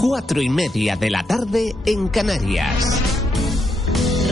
cuatro y media de la tarde en Canarias.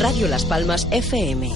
Radio Las Palmas FM.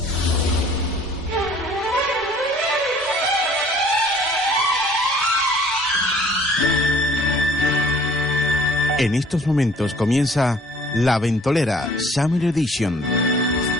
En estos momentos comienza La Ventolera Summer Edition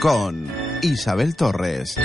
con Isabel Torres.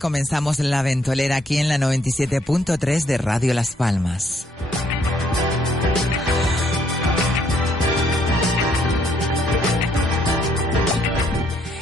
Comenzamos la ventolera aquí en la 97.3 de Radio Las Palmas.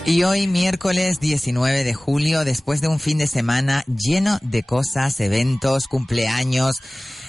Y hoy, miércoles 19 de julio, después de un fin de semana lleno de cosas, eventos, cumpleaños,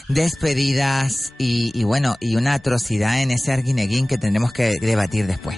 despedidas y, y bueno, y una atrocidad en ese arguineguín que tendremos que debatir después.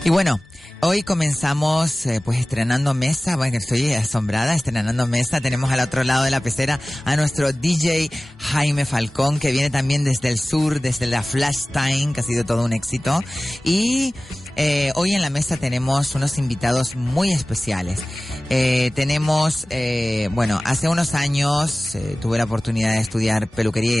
Y bueno, hoy comenzamos eh, pues estrenando mesa, bueno, estoy asombrada, estrenando mesa. Tenemos al otro lado de la pecera a nuestro DJ Jaime Falcón, que viene también desde el sur, desde la Flash Time, que ha sido todo un éxito. Y eh, hoy en la mesa tenemos unos invitados muy especiales. Eh, tenemos, eh, bueno, hace unos años eh, tuve la oportunidad de estudiar peluquería y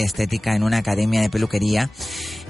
estética en una academia de peluquería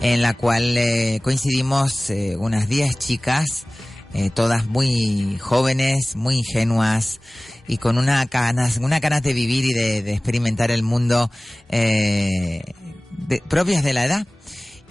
en la cual coincidimos unas 10 chicas, todas muy jóvenes, muy ingenuas y con una ganas, una ganas de vivir y de, experimentar el mundo propias de la edad.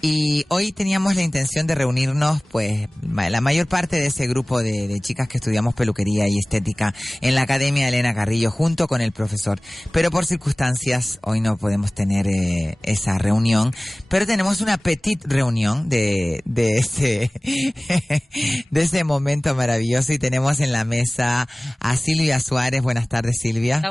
Y hoy teníamos la intención de reunirnos, pues, la mayor parte de ese grupo de, de chicas que estudiamos peluquería y estética en la Academia Elena Carrillo junto con el profesor. Pero por circunstancias hoy no podemos tener eh, esa reunión. Pero tenemos una petit reunión de, de ese, de ese momento maravilloso y tenemos en la mesa a Silvia Suárez. Buenas tardes, Silvia. Hola,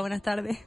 buenas tardes.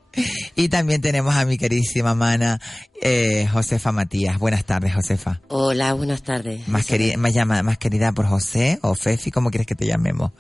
Y también tenemos a mi queridísima mana, eh, Josefa Matías. Buenas tardes, Josefa. Hola, buenas tardes. Más, queri- más, llama- más querida por José o Fefi, ¿cómo quieres que te llamemos?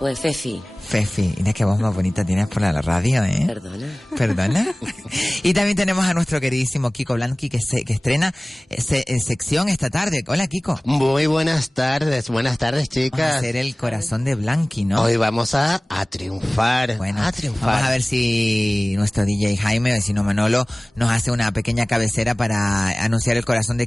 Pues Fefi, Fefi, mira qué voz más bonita tienes por la radio, ¿eh? perdona. Perdona. y también tenemos a nuestro queridísimo Kiko Blanqui que, se, que estrena eh, se- eh, sección esta tarde. Hola, Kiko. Muy buenas tardes, buenas tardes Vamos a chicas. hacer el corazón de Blanqui, ¿no? Hoy vamos a, a triunfar, Bueno, a triunfar. vamos a ver si nuestro DJ Jaime, o si no Manolo, nos hace una pequeña cabecera para anunciar el corazón de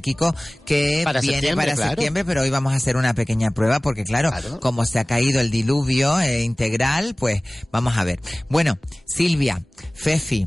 Kiko, que Para viene septiembre, para claro. septiembre, pero hoy vamos a hacer una pequeña prueba, porque claro, Claro. como se ha caído el diluvio eh, integral, pues vamos a ver. Bueno, Silvia, Fefi,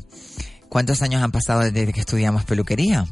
¿cuántos años han pasado desde que estudiamos peluquería?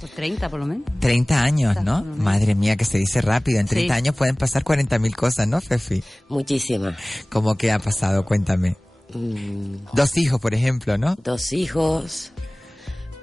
Pues 30 por lo menos. 30 años, ¿no? Madre mía, que se dice rápido. En 30 Sí. años pueden pasar 40.000 cosas, ¿no, Fefi? Muchísimas. ¿Cómo que ha pasado? Cuéntame. Mm, Dos hijos, por ejemplo, ¿no? dos hijos,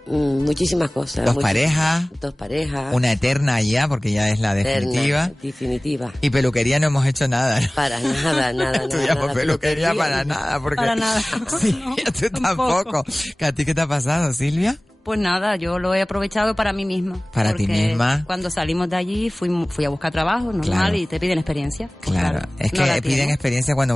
muchísimas cosas. Dos parejas, Dos parejas. una eterna ya, porque ya es la eterna, definitiva. Definitiva. Y peluquería no hemos hecho nada. ¿no? Para nada, nada, nada. Estudiamos nada, peluquería peluquería. para nada. Porque... Para nada. Sí, No, tú tampoco. tampoco. ¿Que ¿A ti qué te ha pasado, Silvia? Pues nada, yo lo he aprovechado para mí misma. Para ti misma. Cuando salimos de allí fui, fui a buscar trabajo normal Claro. y te piden experiencia. Pues Claro, es que piden experiencia cuando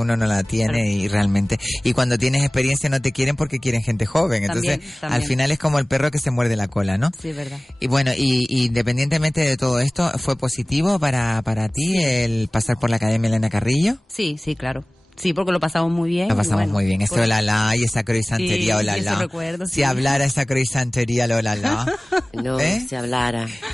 uno no la tiene Claro. y realmente y cuando tienes experiencia no te quieren porque quieren gente joven, entonces También, al final es como el perro que se muerde la cola, ¿no? Sí, verdad. Y bueno, y, y independientemente de todo esto, ¿fue positivo para, para ti el pasar por la Academia Elena Carrillo? Sí, sí, claro. Sí, porque lo pasamos muy bien. Lo pasamos bueno, muy bien. Esto pues- de la la y esa croisantería Sí, o la y la. esos recuerdos, Si sí. hablara esa croisantería lo la. No, ¿Eh? se hablara.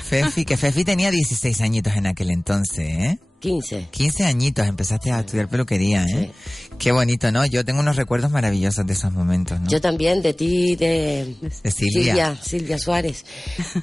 Fefi, que Fefi tenía 16 añitos en aquel entonces, ¿eh? 15. 15 añitos empezaste a estudiar peluquería, ¿eh? Qué bonito, ¿no? Yo tengo unos recuerdos maravillosos de esos momentos, ¿no? Yo también, de ti, de, De Silvia. Silvia, Silvia Suárez.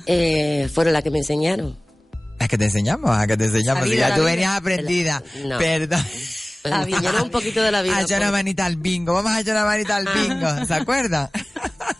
Eh, fueron las que me enseñaron. ¿A que te enseñamos? ¿A que te enseñamos? Si ya tú venías aprendida. No. Perdón. Me enseñaron un poquito de la vida. A una por- manita al bingo. Vamos a una manita al bingo. ¿Se acuerda?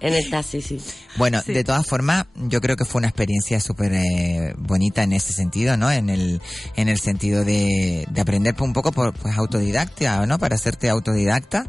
En el taxi, sí. Bueno, Sí. de todas formas, yo creo que fue una experiencia súper eh, bonita en ese sentido, ¿no? En el, en el sentido de, de aprender un poco por pues autodidacta, ¿no? Para hacerte autodidacta.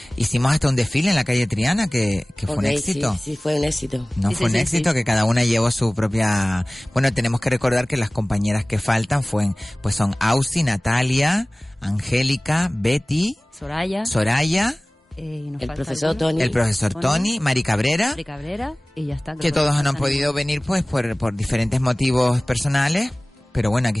Hicimos hasta un desfile en la calle Triana que, que fue un éxito. Sí, sí, fue un éxito. No Sí, fue sí, un sí, éxito sí. que cada una llevó su propia. Bueno, tenemos que recordar que las compañeras que faltan fueron, pues son Ausi, Natalia, Angélica, Betty, Soraya. Soraya, eh, y nos El falta profesor. Tony. el profesor Tony. Mari Cabrera, Mari Cabrera y ya está. que todos no han podido venir pues por, por diferentes motivos personales. Pero bueno, aquí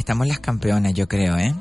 estamos las campeonas, yo creo, ¿eh?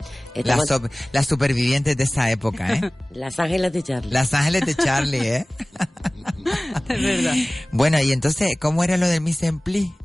Las, Estamos- las supervivientes de esa época, ¿eh? Las Ángeles de Charlie. Las ángeles de Charlie, ¿eh? Es verdad. Bueno, y entonces, ¿cómo era lo del Miss Empli?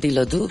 Dilo tú.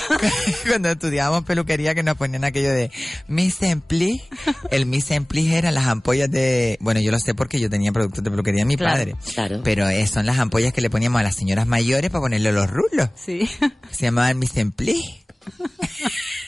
Cuando estudiábamos peluquería que nos ponían aquello de Miss Empli. El Miss Empli eran las ampollas de... Bueno, yo lo sé porque yo tenía productos de peluquería de mi Claro, padre. claro. Pero eh, son las ampollas que le poníamos a las señoras mayores para ponerle los rulos. Sí. Se llamaban Miss Empli.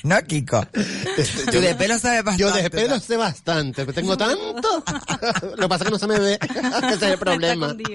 ¿No, Kiko? Tú de pelo sabes bastante. Yo de pelo sé bastante, pero tengo tanto. Lo que pasa es que no se me ve. Ese es el problema.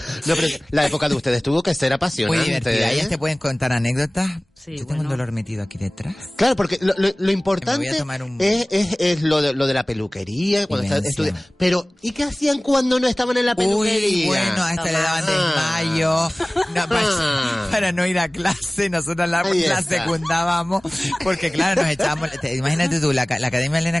No, pero la época de ustedes tuvo que ser Muy apasionante. divertida. ¿eh? Ellas te pueden contar anécdotas. Sí, Yo tengo un dolor metido aquí detrás. Claro, porque lo, importante un- es, es, es lo, de, lo de la peluquería, cuando estás Demencia. estudiando. Pero, ¿y qué hacían cuando no estaban en la peluquería? Uy, bueno, a esta le daban desmayo no, para, Ah. para no ir a clase. Nosotros la, está. secundábamos porque, claro, nos echábamos. te- imagínate tú, la, la Academia Elena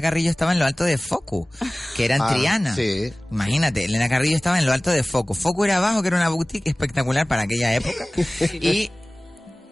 Carrillo estaba en lo alto de Focu, que era en Ah, Triana. sí. Imagínate, Elena Carrillo estaba en lo alto de Focu. Focu era abajo, que era una boutique espectacular para aquella época. y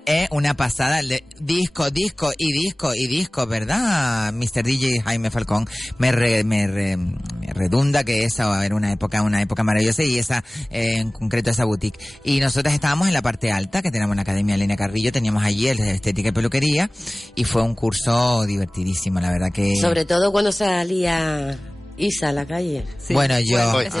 es una pasada. le- disco, disco y disco y disco, ¿verdad? Mr. DJ Jaime Falcón me, re- me, re- me redunda que esa era una época, una época maravillosa y esa, eh, en concreto esa boutique. Y nosotras estábamos en la parte alta, que teníamos la Academia Elena Carrillo, teníamos allí el estética y peluquería y fue un curso divertidísimo, la verdad que... Sobre todo cuando salía Isa a la calle. Sí. Bueno, yo... Pues, un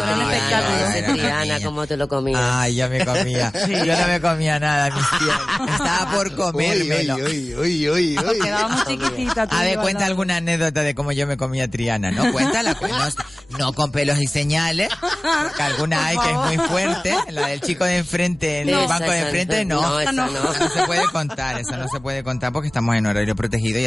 espectáculo. Triana, cómo te lo comías. Ay, yo me comía. Yo no me comía nada, mis tías. Estaba por comérmelo. Uy, uy, uy, uy. Quedábamos chiquititas. A ver, cuenta alguna anécdota de cómo yo me comía Triana, ¿no? Cuéntala, pues, no, no con pelos y señales, porque alguna hay que es muy fuerte, la del chico de enfrente, en el banco de enfrente, no. No, esa no. Eso no se puede contar, eso no se puede contar porque estamos en horario protegido y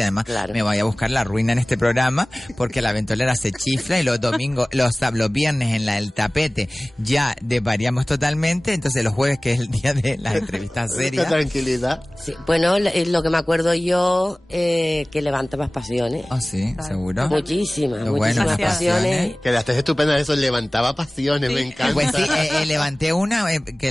además Claro. me voy a buscar la ruina en este programa porque la ventolera se chifla y los domingos, los, sab- los viernes en la, el tapete ya desvariamos totalmente, entonces los jueves que es el día de las entrevistas Qué serias. tranquilidad. Sí, Bueno, lo- eh, lo que me acuerdo yo, eh, que levantabas pasiones. Oh, sí, seguro. Muchísimas, Lo muchísimas las pasiones. pasiones. Quedaste estupenda eso, levantaba pasiones, me encanta. Pues sí, eh, eh, levanté una eh, que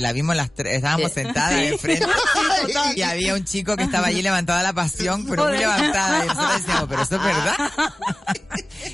la vimos las tres, estábamos sentadas enfrente y había un chico que estaba allí levantada la pasión, pero muy levantada y nosotros decíamos, pero eso es verdad.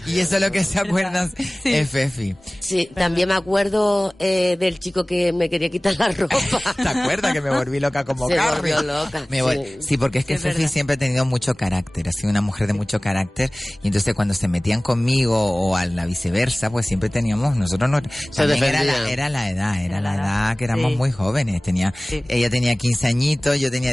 Y eso es lo que se acuerdan es Fefi. Sí, también me acuerdo eh, del chico que me quería quitar la ropa. ¿Te acuerdas que me volví loca como Se Carrie? volvió loca, Me vol- sí. sí. porque es que Es Fefi verdad. siempre ha tenido mucho carácter, ha sido una mujer de mucho carácter y entonces cuando se metían conmigo o a la viceversa, pues siempre teníamos, nosotros no, también era la, era la edad, era la edad que éramos sí. muy jóvenes, tenía, Sí. ella tenía 15 añitos, yo tenía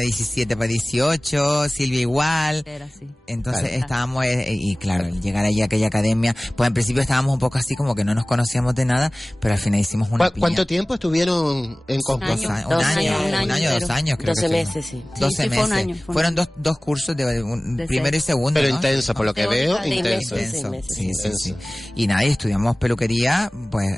17 para 18, Silvia igual, Era así. entonces Claro. estábamos, eh, y claro, llegar allí a aquella academia, pues en principio estábamos un poco así como que no nos conocíamos de nada, pero al final hicimos una ¿Cu- piña. ¿Cuánto tiempo estuvieron en concurso? un Dos año, años, un un año, año dos años, creo Doce que meses, sí. 12 Sí, sí, fue un meses. año, fue un Fueron dos, dos cursos de, un- De primero seis. y segundo. Pero ¿no? intenso, por lo que veo, intenso. meses. Intenso, meses, sí, sí, sí. intenso. Y nada, y estudiamos peluquería, pues,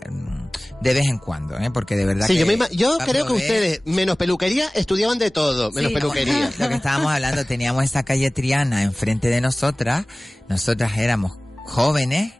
mm, de vez en cuando, ¿eh? Porque de verdad Sí, que... yo, me ima- yo creo que ustedes, menos peluquería, estudiaban de todo, menos Sí. peluquería. Lo que estábamos hablando, teníamos esa calle Triana enfrente de nosotras, nosotras éramos jóvenes,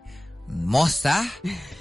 mozas,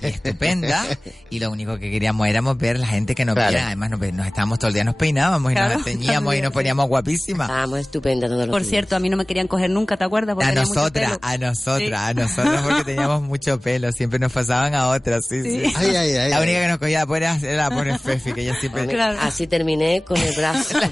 estupendas, y lo único que queríamos éramos ver la gente que nos Claro. viera, además nos, nos estábamos todo el día, nos peinábamos y Claro. nos teñíamos y nos poníamos guapísimas. Estábamos estupendas todos los Por días. cierto, a mí no me querían coger nunca, ¿te acuerdas? Porque A nosotras, pelo. a nosotras, Sí. a nosotras porque teníamos mucho pelo, siempre nos pasaban a otras, sí, sí. Sí. Ay, ay, ay. La ay. única que nos cogía por era la pobre Fefi, que ella siempre... Claro. Así terminé con el brazo.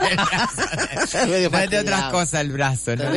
No es de otras cosas el brazo, ¿no? Con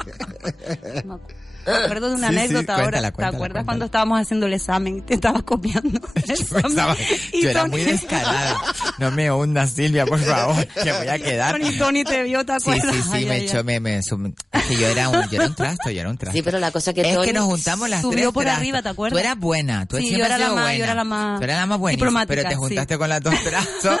acuerdo de una Sí, sí, anécdota cuéntala, ahora. ¿Te cuéntala, acuerdas cuéntala. cuando estábamos haciendo el examen y te estabas copiando? el Yo, examen? pensaba- Y yo era muy descarada. No me hundas, Silvia, por favor, que voy a quedar. Tony, Tony te vio, ¿te Sí, acuerdas? sí, sí, Ay, me ay, echó, ay. me, me, sum- que yo era un, yo era un trasto, yo era un trasto. Sí, pero la cosa que es Tony que nos juntamos las subió tres por trastos. arriba, ¿te acuerdas? Tú eras buena, tú Sí, siempre yo era la más- yo buena. era la más Tú eras la más buena, diplomática, pero te sí. juntaste con las dos trastos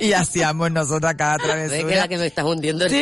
y hacíamos nosotros cada Ve que la travesura. que me estás hundiendo tú.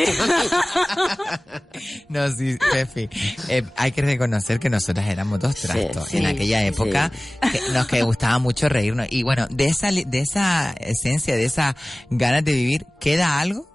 No, sí, Pefi. Eh, hay que reconocer que nosotras éramos dos trastos sí, en aquella sí. época que nos que gustaba mucho reírnos. Y bueno, de esa, li- de esa esencia, de esa ganas de vivir, ¿queda algo?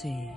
Sí.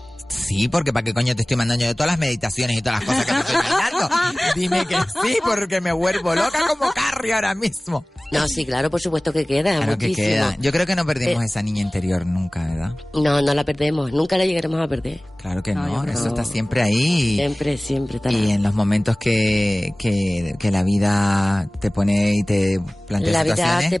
Sí, porque para qué coño te estoy mandando yo todas las meditaciones y todas las cosas que te estoy mandando. Dime que sí, porque me vuelvo loca como Carrie ahora mismo. No, sí, claro, por supuesto que queda, Claro que queda. Yo creo que no perdimos Eh. esa niña interior nunca, ¿verdad? No, no la perdemos, nunca la llegaremos a perder. Claro que No, eso está siempre ahí. Siempre, siempre. Y en los momentos que, que, que la vida te pone y te plantea La vida te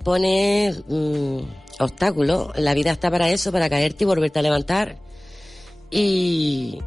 pone mm, obstáculos. La vida está para eso, para caerte y volverte a levantar. Y,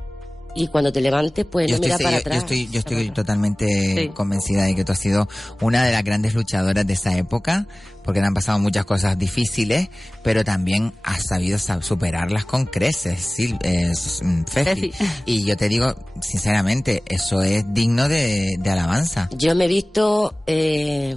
y cuando te levantes, pues yo, no se- para yo- yo atrás. estoy, yo estoy totalmente Sí. convencida de que tú has sido una de las grandes luchadoras de esa época, porque te han pasado muchas cosas difíciles, pero también has sabido sa- superarlas con creces, Sil- eh, mm, Fefi. Fefi. Y yo te digo, sinceramente, eso es digno de, de alabanza. Yo me he visto eh,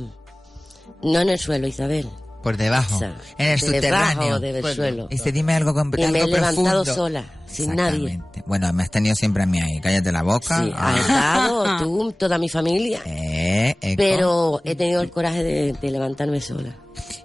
no en el suelo, Isabel. Por debajo, O sea, en el debajo subterráneo. del suelo. Y se dime algo, con, Y algo me he levantado profundo. sola, sin nadie. Exactamente. Bueno, me has tenido siempre a mí ahí. Cállate la boca. Sí, Ah. has estado, tú, toda mi familia. Eh. Pero he tenido el coraje de, de levantarme sola.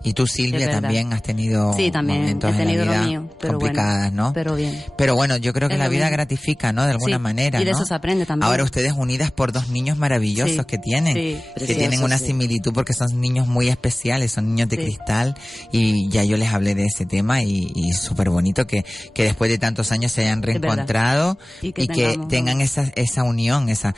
Y tú, Silvia, también has tenido Sí, también momentos he tenido en lo la vida mío, pero complicadas, bueno, ¿no? pero bien. Pero bueno, yo creo que Es la vida gratifica, ¿no? De alguna Sí, manera, y de ¿no? eso se aprende también. Ahora ustedes unidas por dos niños maravillosos Sí, que tienen, sí. que tienen una sí. similitud porque son niños muy especiales, son niños de Sí. cristal y ya yo les hablé de ese tema y, y súper bonito que, que después de tantos años se hayan reencontrado y Y que, tengan esa, esa unión, esa,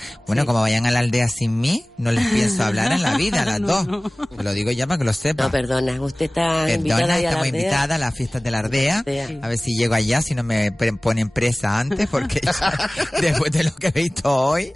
bueno, Sí. como vayan a la aldea sin mí, no les pienso hablar en la vida, las No, dos. no. Te lo digo ya para que lo sepan. No, perdona, usted está invitada Perdona, a estamos aldea. invitadas a las fiestas de la. Ardea. A ver si llego allá, si no me ponen presa antes, porque ya, después de lo que he visto hoy.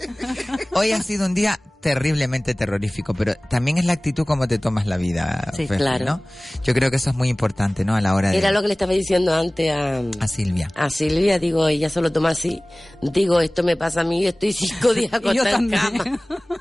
Hoy ha sido un día terriblemente terrorífico, pero también es la actitud como te tomas la vida, Sí, Fefi, claro. ¿no? Yo creo que eso es muy importante, ¿no? A la hora de... Era lo que le estaba diciendo antes a, A Silvia. a Silvia, digo, ella solo toma así. Digo, esto me pasa a mí, estoy cinco días acostada en cama.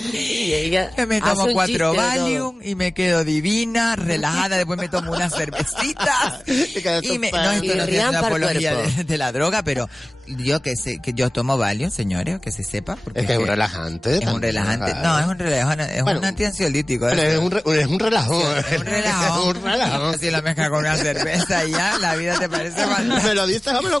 y ella Que me hace tomo un cuatro. Valium y me quedo divina, relajada, después me tomo una cervecita. y me, no, esto Y no es una apología de, de la droga, pero yo que sé, que yo tomo Valium, señores, que se sepa. Porque Es que es un relajante. Es un relajante. No, es un relajante, es Bueno, un antiansiolítico. Eso. es un, re- es un relajo. Es un relajo. un relajo. Así lo mezcla con una cerveza y ya la vida te parece fantástica. ¿Me lo dices o me lo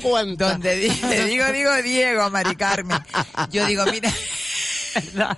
cuentas? Donde digo, digo Diego, Mari Carmen. Yo digo, mira.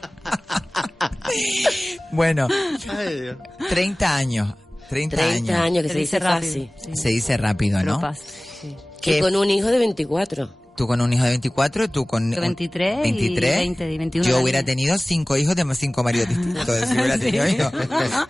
bueno, Ay, Dios. 30 años. 30, 30 años. años que Se se dice rápido. Sí. Se dice rápido, ¿no? pasa, sí. Que con un hijo de 24. tú con un hijo de 24, tú con... De 23 y 23. 20, y 21 Yo años. hubiera tenido cinco hijos de cinco maridos distintos. Si hubiera tenido hijos.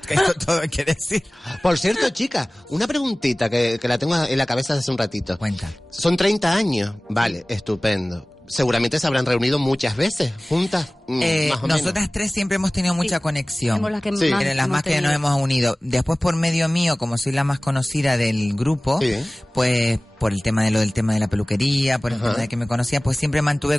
Que esto todo hay que decir. Por cierto, chica, una preguntita que, que la tengo en la cabeza hace un ratito. Cuenta. Son 30 años. Vale, estupendo. Seguramente se habrán reunido muchas veces, juntas. mm, Eh, más o menos. nosotras tres siempre hemos tenido mucha Sí. conexión. Somos las que Sí. más, las que nos hemos unido. Después por medio mío, como soy la más conocida del grupo, Sí. pues por el tema de lo del tema de la peluquería, por el Ajá. tema de que me conocía, pues siempre mantuve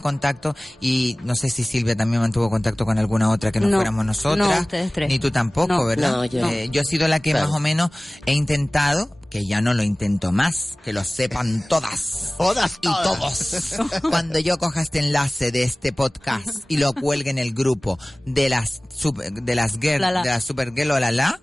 contacto y no sé si Silvia también mantuvo contacto con alguna otra que no, No, fuéramos nosotras. no, ustedes tres. Ni tú tampoco, No. ¿verdad? No, yo no. Eh, yo he sido la que Claro. más o menos he intentado, que ya no lo intento más, que lo sepan todas Todas, y todos. Cuando yo coja este enlace de este podcast y lo cuelgue en el grupo de las super- de las girl, La, la. de las supergirl o la la,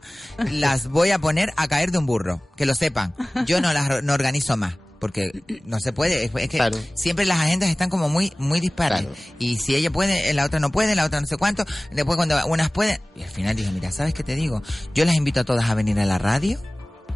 las voy a poner a caer de un burro. Que lo sepan. Yo no las no organizo más. Porque no se puede, es, es que Claro. siempre las agendas están como muy muy dispares. Claro. Y si ella puede, la otra no puede, la otra no sé cuánto. Después cuando unas pueden, y al final dije, mira, ¿sabes qué te digo? Yo las invito a todas a venir a la radio,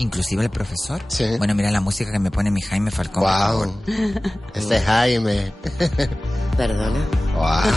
inclusive el profesor. Sí. Bueno, mira la música que me pone mi Jaime Falcón. Wow. Ese es Jaime. Perdona. Wow.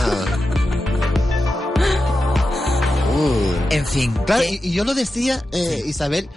Uh. En fin. Claro, y, y yo lo decía, eh, Isabel,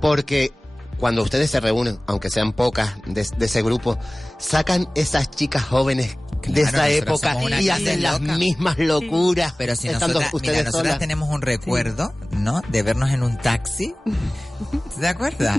porque cuando ustedes se reúnen, aunque sean pocas de, de ese grupo, sacan esas chicas jóvenes de Claro, esa época y hacen las mismas locuras. Pero si nosotras, ustedes mira, nosotras tenemos un recuerdo, ¿no? De vernos en un taxi ¿Te acuerdas?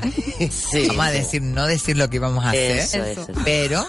Sí. Vamos a decir, no decir lo que íbamos a hacer. Eso. Pero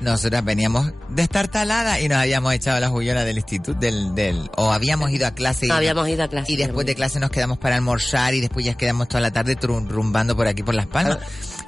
nosotras veníamos destartaladas y nos habíamos echado la juguiola del instituto, del, del, o habíamos ido a clase y, Habíamos ido a clase. y después de clase nos quedamos para almorzar y después ya quedamos toda la tarde rumbando por aquí por Las Palmas.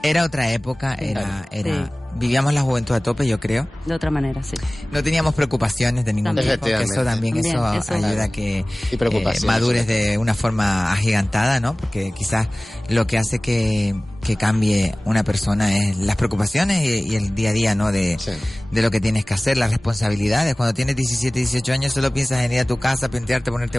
Era otra época, era, era, Sí. Vivíamos la juventud a tope, yo creo. De otra manera, sí. No teníamos preocupaciones de ningún También. tipo, que eso también eso, ayuda a que Y preocupaciones. eh, madures de una forma agigantada, ¿no? Porque quizás lo que hace que, que cambie una persona es las preocupaciones y, y el día a día, ¿no? De, Sí. de lo que tienes que hacer, las responsabilidades. Cuando tienes 17, 18 años solo piensas en ir a tu casa, pintearte, ponerte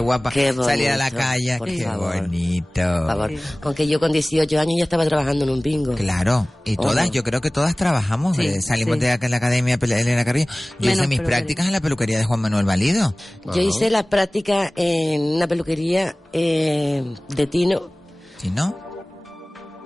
guapa, salir a la calle. por Qué favor. bonito. Por favor. Aunque yo con 18 años ya estaba trabajando en un bingo. Claro, y ¿O todas, yo creo que todas trabajamos, Sí, eh, salimos sí. de acá en la Academia Elena Carrillo. Yo Menos hice mis peluquería. prácticas en la peluquería de Juan Manuel Valido. Yo hice la práctica en una peluquería eh, de Tino, Si no,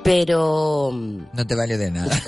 pero... no te valió de nada.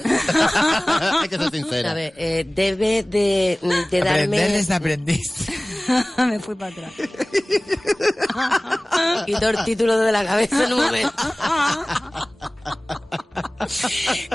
Hay que ser sincera. A ver, eh, debe de, de Aprender darme... es aprendiz. Me fui para atrás. Quitó el título de la cabeza en un momento.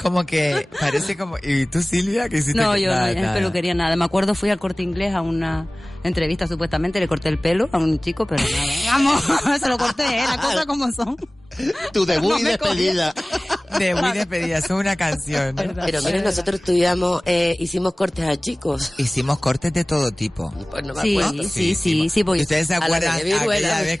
como que parece como... ¿Y tú, Silvia, que hiciste? No, que- yo nada, no, en nada. peluquería nada. Me acuerdo, fui al corte inglés a una entrevista supuestamente, le corté el pelo a un chico, pero nada. Vamos, se lo corté, ¿eh? las cosas como son. Tu debut No y despedida. De muy despedida, eso es una canción. Pero miren, nosotros estudiamos, eh, hicimos cortes a chicos. Hicimos cortes de todo tipo. Pues no me Sí, sí, sí, sí, ¿Y porque... ustedes se la acuerdan aquella vez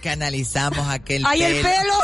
que analizamos aquel ¡Ay, el pelo!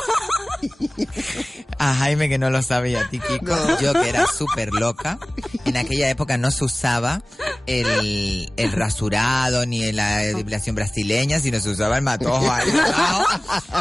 A Jaime que no lo sabía, a ti, Kiko. Yo que era súper loca. En aquella época no se usaba el, el rasurado ni la depilación brasileña, sino se usaba el matojo ahí abajo.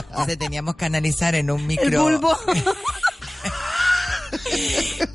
Entonces teníamos que analizar en un micro... El bulbo.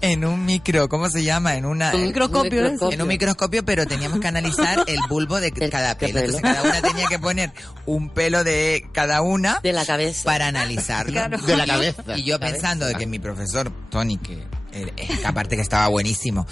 En un micro, ¿cómo se llama? En una... Un microscopio, microscopio. En un microscopio, pero teníamos que analizar el bulbo de El- cada pelo. Entonces cada una tenía que poner un pelo de cada una De la cabeza. para analizarlo. De la cabeza. Y yo pensando de que mi profesor, Tony, que, eh, que aparte que estaba buenísimo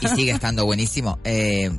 y sigue estando buenísimo, eh,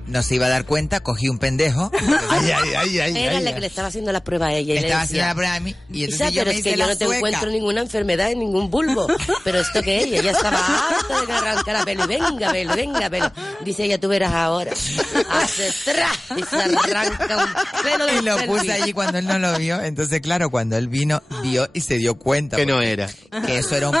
no se iba a dar cuenta, cogí un pendejo, Ay, ay, ay, ay. Era ay, la ay. que le estaba haciendo la prueba a ella. Y estaba le haciendo la prueba a mí y Isa, entonces yo pero me es hice que yo la no te sueca. encuentro ninguna enfermedad en ningún bulbo. Pero esto que ella, ella estaba harta de que arrancara pelo. Y venga, pelo, venga, pelo. Dice ella, tú verás ahora. Hace tras y se arranca un pelo de Y lo puse allí cuando él no lo vio. Entonces, claro, cuando él vino, vio y se dio cuenta. Que no era. Que eso era un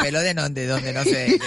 pelo de, no- de donde no se...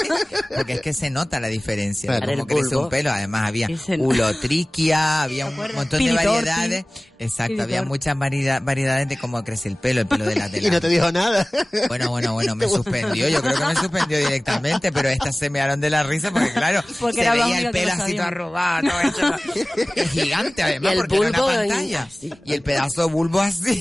Porque es que se nota la diferencia Claro. cómo El crece un pelo. Además había Y se nota. Ulotriquia, había un montón de variedades. Exacto, había muchas variedad- variedades de cómo crece el pelo, el pelo de la de Y no te dijo nada. Bueno, bueno, bueno, me suspendió. Yo creo que me suspendió directamente, pero estas se mearon de la risa porque, claro, Porque se veía el todo arrugado, todo hecho. Es gigante, además, porque era una pantalla. así. Y el pedazo de bulbo así.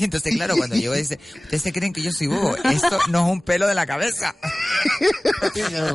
Entonces, claro, cuando yo dice, ¿ustedes se creen que yo soy bobo? Esto no es un pelo de la cabeza.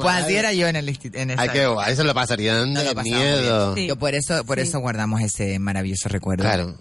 Pues así era yo en el instituto. Ay, qué guay. Eso lo pasarían no de lo miedo. Yo por eso, por Sí. eso guardamos ese maravilloso recuerdo Claro.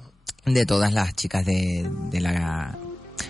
de todas las chicas de, de la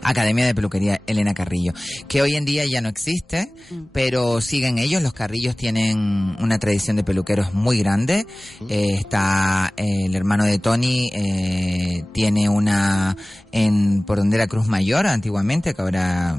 Academia de Peluquería Elena Carrillo, que hoy en día ya no existe, pero siguen ellos. Los Carrillos tienen una tradición de peluqueros muy grande. Eh, está eh, el hermano de Tony, eh, tiene una en por donde era Cruz Mayor antiguamente, que ahora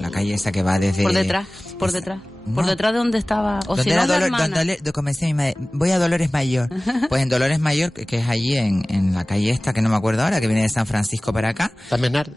la calle esa que va desde Por detrás, por detrás. No. Por detrás de donde estaba. O donde si no, Dolor- donde le- como decía mi madre, voy a Dolores Mayor. Pues en Dolores Mayor, que, que es allí en, en la calle esta, que no me acuerdo ahora, que viene de San Francisco para acá. San Bernardo.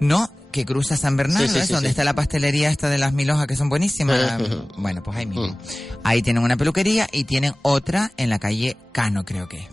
No, que cruza San Bernardo, Sí, sí, es sí, donde sí. está la pastelería esta de las mil hojas que son buenísimas. bueno, pues ahí mismo. Mm. Ahí tienen una peluquería y tienen otra en la calle Cano, creo que.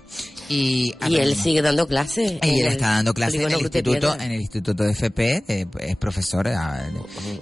Y, Y él sigue dando clases. Y él está dando clases en el instituto, en el instituto de FP, eh, es profesor ah,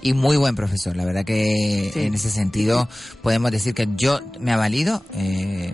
y muy buen profesor. La verdad que Sí. en ese sentido podemos decir que yo me ha valido, eh,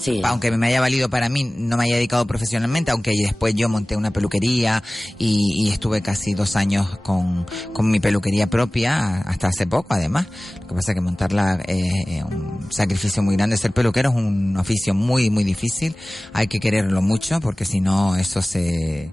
Sí. aunque me haya valido para mí, no me haya dedicado profesionalmente, aunque después yo monté una peluquería y, y estuve casi dos años con, con mi peluquería propia, hasta hace poco además. Lo que pasa es que montarla es eh, un sacrificio muy grande. Ser peluquero es un oficio muy, muy difícil. Hay que quererlo mucho porque si no eso se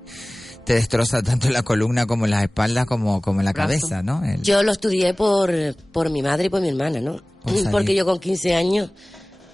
te destroza tanto la columna como las espaldas como, como la cabeza, ¿no? El- Yo lo estudié por, por mi madre y por mi hermana, ¿no? Por. Porque yo con 15 años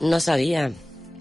no sabía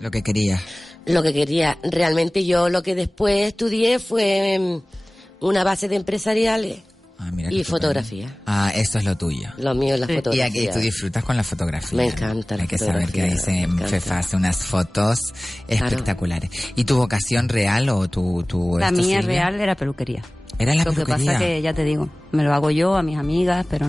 lo que quería. lo que quería. Realmente yo lo que después estudié fue mm, una base de empresariales Ah, Y fotografía. Ah, eso es lo tuyo. Lo mío es la Sí. Y fotografía. aquí tú disfrutas con la fotografía. Me encanta la Hay que saber que ahí fotografía, se me encanta. Fefa hace unas fotos espectaculares. ¿Y tu vocación real o tu... tu La mía Silvia? real era peluquería. Era la Lo que peluquería. pasa que, ya te digo, me lo hago yo, a mis amigas, pero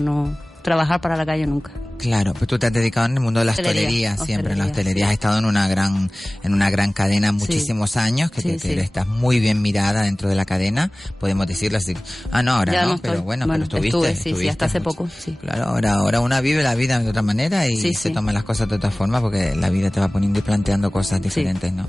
no trabajar para la calle nunca. Claro, pero tú te has dedicado en el mundo de la Hostelería, hostelería, siempre en la hostelería, sí. Has estado en una gran, en una gran cadena muchísimos años, que, Sí, te- que estás muy bien mirada dentro de la cadena, podemos decirlo así. Ah, no, ahora Ya no, estoy. pero bueno, Bueno, pero estuviste, estuve, sí, sí, estuviste hasta hace mucho. poco, sí. Claro, ahora, ahora una vive la vida de otra manera y se toma las cosas de otra forma porque la vida te va poniendo y planteando cosas diferentes, ¿no?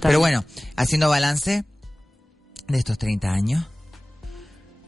Pero bueno, haciendo balance de estos 30 años,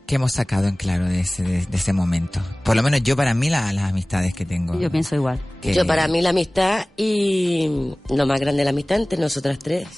¿qué hemos sacado en claro de ese, de, de ese momento? Por lo menos yo para mí la- las amistades que tengo. Yo pienso igual. que- Yo para mí la amistad y lo más grande de la amistad entre nosotras tres.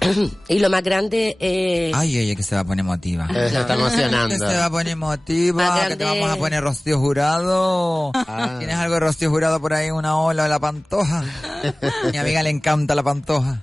y lo más grande eh, Ay, oye, que se va a poner emotiva. Se está emocionando. Que se va a poner emotiva, que te vamos a poner Rocío Jurado. Ah. ¿Tienes algo de Rocío Jurado por ahí, una ola o la pantoja? Mi amiga le encanta la pantoja.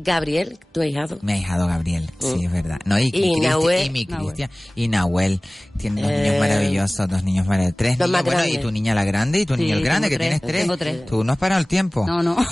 Gabriel, tu ahijado. Mi ahijado Gabriel, sí, Mm. es verdad. No, y, Y Cristi- Nahuel. y mi Nahuel. Cristian, y Nahuel. Tiene dos Eh, niños maravillosos, dos niños maravillosos. Tres niños, bueno, y tu niña la grande y tu Sí, niño el grande, que tres, tienes tres. tengo tres. Tú no has parado el tiempo. No, no.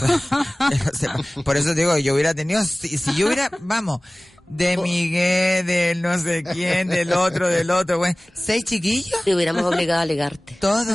No. Por eso digo, yo hubiera tenido, si, si yo hubiera, vamos, de Miguel, del no sé quién, del otro, del otro, bueno, seis chiquillos, Te hubiéramos obligado a ligarte. todos.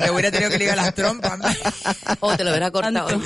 Le hubiera tenido que ligar las trompas. O te lo hubiera cortado yo.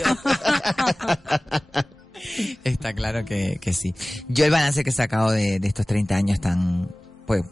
Está claro que, que sí. Yo el balance que he sacado de, de estos 30 años tan, pues,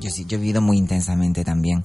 yo sí, yo he vivido muy intensamente también.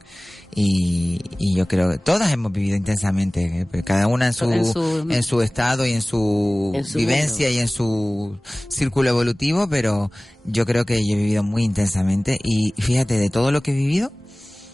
Y, y yo creo que todas hemos vivido intensamente, eh, cada una en su, en En su, su- estado y en su, En su vivencia mundo. y en su círculo evolutivo, pero yo creo que yo he vivido muy intensamente y fíjate, de todo lo que he vivido,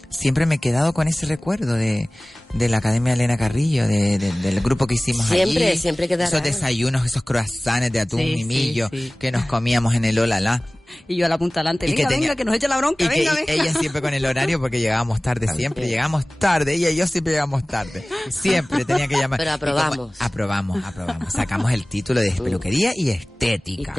siempre me he quedado con ese recuerdo de, de la Academia Elena Carrillo, de, de- del grupo que hicimos Siempre, allí. siempre quedará. Esos desayunos, esos croissants de atún Sí, y sí, millo sí. que nos comíamos en el Olala. Y yo a la punta delante, Y que venga, tenía- venga, que nos eche la bronca, Y que venga, venga. ella siempre con el horario porque llegábamos tarde, siempre llegamos tarde, ella y yo siempre llegamos tarde. Siempre tenía que llamar. Pero Y como- aprobamos. aprobamos, aprobamos. Sacamos el título de peluquería y estética.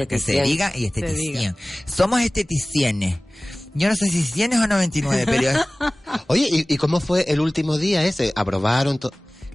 Que se diga y esteticien. Somos esteticienes. Yo no sé si 100 o 99, pero Oye, ¿y, y cómo fue el último día ese? ¿Aprobaron todo?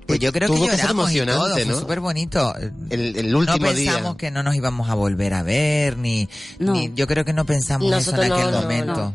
pues yo creo que Tuvo que ser y todo, emocionante, fue ¿no? súper bonito. El, el no último pensamos día. que no nos íbamos a volver a ver, ni, No. ni- yo creo que no pensamos Nosotros eso en aquel no, no, momento. no.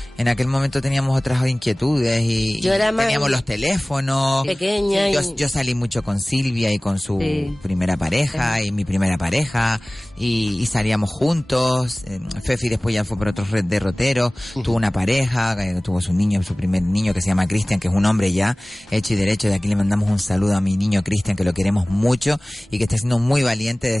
En aquel momento teníamos otras inquietudes y, Yo era teníamos los teléfonos. pequeña Yo, y- yo salí mucho con Silvia y con su Sí. primera pareja y mi primera pareja y, y salíamos juntos. Eh, Fefi después ya fue por otros red derroteros. Tuvo una pareja, eh, tuvo su niño, su primer niño que se llama Cristian, que es un hombre ya hecho y derecho. De aquí le mandamos un saludo a mi niño Cristian, que lo queremos mucho y que está siendo muy valiente de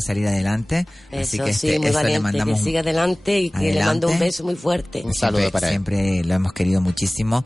salir adelante. Así Eso que sí, este- muy esto le valiente, mandamos que siga adelante y que le mando un beso muy fuerte. Un saludo siempre, para él. Siempre lo hemos querido muchísimo.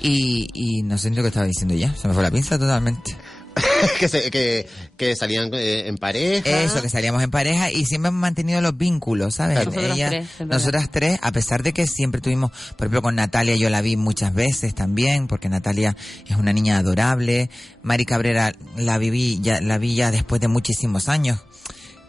Y, y no sé ni lo que estaba diciendo ya. Se me fue la pinza totalmente. que, se- que, que salían eh, en pareja. Eso, que salíamos en pareja y siempre hemos mantenido los vínculos, ¿sabes? Claro. Nosotras Ella- tres, nosotras tres, a pesar de que siempre tuvimos, por ejemplo, con Natalia yo la vi muchas veces también, porque Natalia es una niña adorable. Mari Cabrera la viví, ya, la vi ya después de muchísimos años.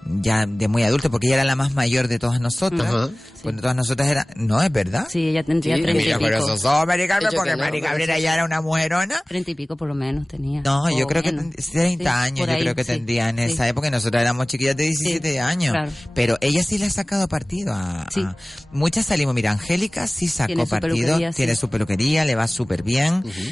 Ya de muy adulto, porque ella era la más mayor de todas nosotras. Ajá. Cuando todas nosotras eran, ¿no es verdad? Sí, ella tendría Sí, treinta y pico. Pero eso son Mari Yo porque que no, Mari Cabrera ya era una mujerona. Treinta y pico por lo menos tenía. No, yo creo que menos. ten- 30 Sí, años, por yo ahí, creo que sí, tendría en sí. esa época y nosotros éramos chiquillas de 17 Sí, años. claro. Pero ella sí le ha sacado partido a, Sí. a- Muchas salimos, mira, Angélica sí sacó Tiene partido, tiene sí. su peluquería, le va súper bien.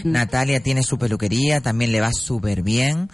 Natalia tiene su peluquería, también le va súper bien.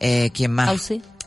Eh, ¿Quién más?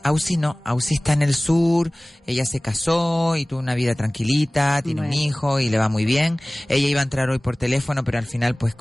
Ausi no, Ausi está en el sur, ella se casó y tuvo una vida tranquilita, tiene un hijo y le va muy bien. Ella iba a entrar hoy por teléfono, pero al final pues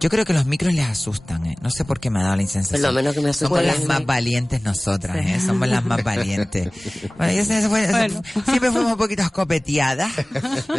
yo creo que los micros les asustan, ¿eh? no sé por qué me ha dado la insensación. Por lo menos que me Somos las más valientes nosotras, Sí. ¿eh? somos las más valientes. Bueno, yo sé, fue- Bueno. siempre fuimos un poquito escopeteadas,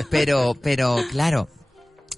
pero, pero claro,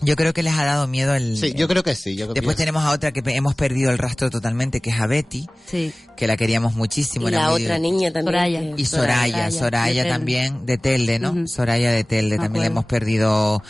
yo creo que les ha dado miedo el... Sí, yo creo que sí. Yo Después pienso- tenemos a otra que hemos perdido el rastro totalmente, que es a Betty, Sí. que la queríamos muchísimo. Y la muy otra niña también. Soraya. y Soraya, Soraya, Soraya, de Telde. también de Telde, ¿no? Soraya de Telde, Me también le hemos perdido.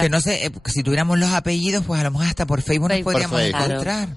Que no sé, eh, si tuviéramos los apellidos, pues a lo mejor hasta por Facebook nos Facebook. podríamos Por Facebook. encontrar.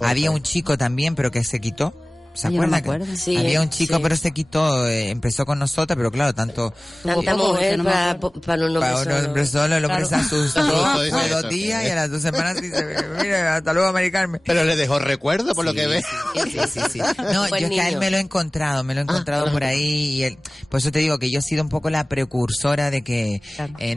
Había un chico también, pero que se quitó. ¿Se Yo no acuerdo. Sí, Había un chico, sí. pero se quitó, eh, empezó con nosotros, pero claro, tanto Tanta porque mujer para, para un hombre para un solo. hombre solo, el hombre Claro. se asustó, fue dos días sí. y a las dos semanas dice, mira, hasta luego, Mari Carmen. Pero le dejó recuerdo por lo que ve. Sí, sí, sí, sí. No, Buen yo es que a él niño. me lo he encontrado, me lo he encontrado por ahí y él, por eso te digo que yo he sido un poco la precursora de que Claro. eh,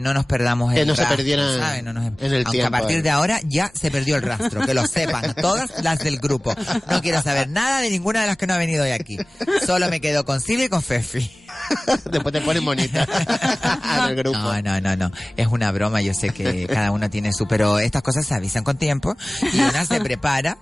no nos perdamos Que el no se rastro, perdieran ¿sabes? No nos- en el aunque tiempo, a partir eh. de ahora ya se perdió el rastro, que lo sepan, todas las del grupo. No quiero saber nada de ninguna de las que no ha venido hoy aquí. Solo me quedo con Silvia y con Fefi. Después te ponen bonita en el grupo. No, no, no, no. Es una broma. Yo sé que cada uno tiene su, pero estas cosas se avisan con tiempo y una se prepara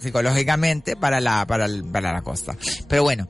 psicológicamente para la, para, el- para la cosa. Pero bueno.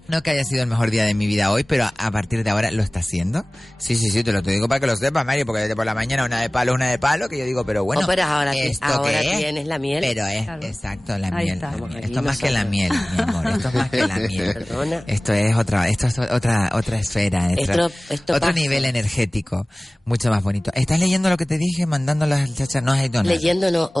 No que haya sido el mejor día de mi vida hoy, pero a, a partir de ahora lo está haciendo. Sí, sí, sí, te lo te digo para que lo sepas, Mario, porque desde por la mañana una de palo, una de palo, que yo digo, pero bueno. Oh, pero ahora ¿esto ahora qué es? tienes la miel. Pero es, Claro. exacto, la Ahí miel. está. Esto es más que la miel, mi amor. Esto es más que la miel. Perdona. Esto es otra, esto es otra, otra esfera, otra- Esto- otro pasa. nivel energético, mucho más bonito. ¿Estás leyendo lo que te dije, mandando las chachas? No has ido nada. Leyendo no, ¿O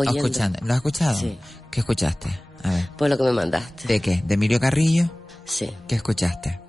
oyendo. escuchando? ¿Lo has escuchado? Sí. ¿Qué escuchaste? A ver. Pues lo que me mandaste. ¿De qué? ¿De Emilio Carrillo? Sí. ¿Qué escuchaste?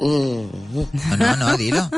Mm. No, no, no, dilo.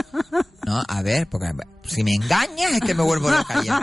No, a ver, porque si me engañas es que me vuelvo loca ya.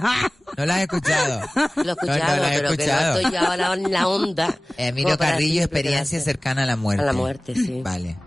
No la has escuchado. Lo he No, escuchado, no he pero que no escuchado. estoy yo ahora en la onda. Emilio Carrillo, experiencia cercana a la muerte. A la muerte, sí. Vale.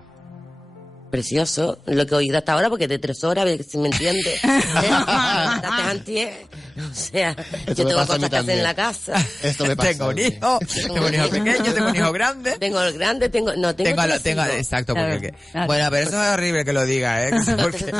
Precioso, lo que he oído hasta ahora, porque de tres horas, si me entiendes. ¿Eh? O sea, yo tengo cosas que hacer en la casa. Esto me pasa. Tengo un hijo, tengo un hijo pequeño, tengo un hijo grande. Tengo el grande, tengo. No, tengo. Tengo, tengo, exacto, porque, claro. bueno, pero eso es horrible que lo diga, ¿eh? Porque,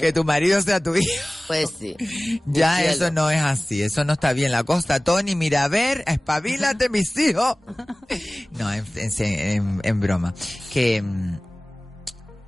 que tu marido sea tu hijo. Pues sí. Ya cielo. eso no es así, eso no está bien. La costa, Tony, mira, a ver, espabilate, mis hijos. No, en, en- en- en broma. Que, mm,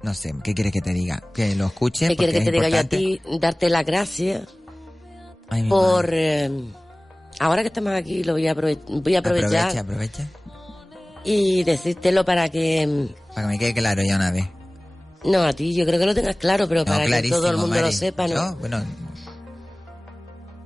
no sé, ¿qué quieres que te diga? Que lo escuche. ¿Qué quieres que te diga yo a ti? Darte las gracias por. eh, ahora que estamos aquí, lo voy a, aprove- voy a aprovechar Aprovecha, aprovecha. y decírtelo para que. mm, Para que me quede claro ya una vez. No, a ti, yo creo que lo tengas claro, pero No, para que todo el mundo lo sepa, ¿no? Bueno,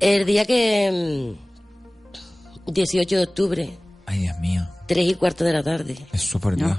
El día que. mm, 18 de octubre, ay, Dios mío. 3 y cuarto de la tarde. Eso por Dios.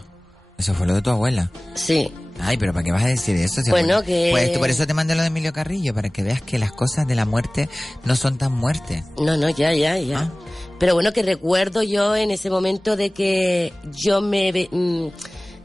Eso fue lo de tu abuela. Sí, Ay, pero ¿para qué vas a decir eso? Si Bueno, abuela- que- Pues por eso te mandé lo de Emilio Carrillo, para que veas que las cosas de la muerte no son tan muertes. no, no, ya, ya, ya. Ah. Pero bueno, que recuerdo yo en ese momento de que yo me, mm,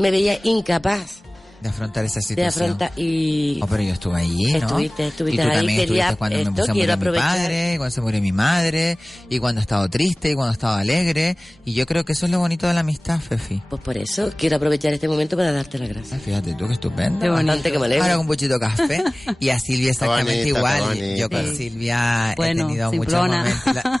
me veía incapaz De afrontar esa de situación. afrontar y... Oh, pero yo estuve allí, ¿no? Estuviste, estuviste y tú ahí, también quería estuviste cuando esto, me, se murió mi padre, cuando se murió mi madre, y cuando he estado triste, y cuando he estado alegre. Y yo creo que eso es lo bonito de la amistad, Fefi. Pues por eso quiero aprovechar este momento para darte las gracias. Ah, Fíjate tú, qué estupendo. Qué bonito. Bastante que me alegro. Ahora con un buchito de café. Y a Silvia exactamente igual. Yo con. Silvia Bueno, he tenido muchos simplona. momentos. La-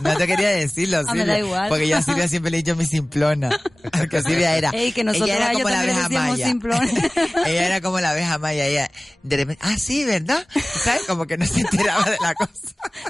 no te quería decirlo, Ah, me Silvia. da igual. Porque yo a Silvia siempre le he dicho mi simplona. Porque Silvia era. Ey, que nosotros ella era ellos como la abeja maya. ella era como la abeja maya. Ella, de repente, ah, sí, ¿verdad? ¿Sabes? Como que no se enteraba de la cosa.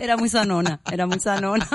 Era muy sanona, era muy sanona.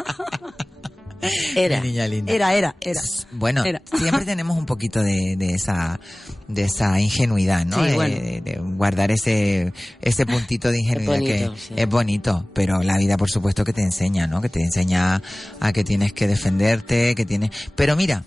Era. Mi niña linda. Era, era, era. Bueno, Era. siempre tenemos un poquito de, de esa de esa ingenuidad, ¿no? Sí, de, bueno. de- de guardar ese ese puntito de ingenuidad bonito, que sí. es bonito, pero la vida por supuesto que te enseña, ¿no? Que te enseña a que tienes que defenderte, que tienes... Pero mira,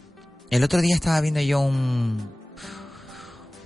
el otro día estaba viendo yo un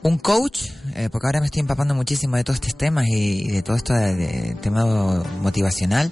un coach, eh, porque ahora me estoy empapando muchísimo de todos estos temas y, y de todo esto de, de tema motivacional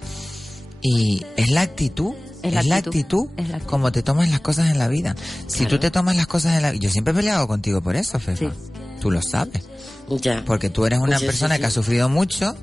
y es la actitud Es es la actitud. actitud, Es la actitud. como te tomas las cosas en la vida. Si tú te tomas las cosas en la yo siempre he peleado contigo por eso, Fefa. Sí. Tú lo sabes, Ya. porque tú eres una Sí, sí, persona sí. que ha sufrido mucho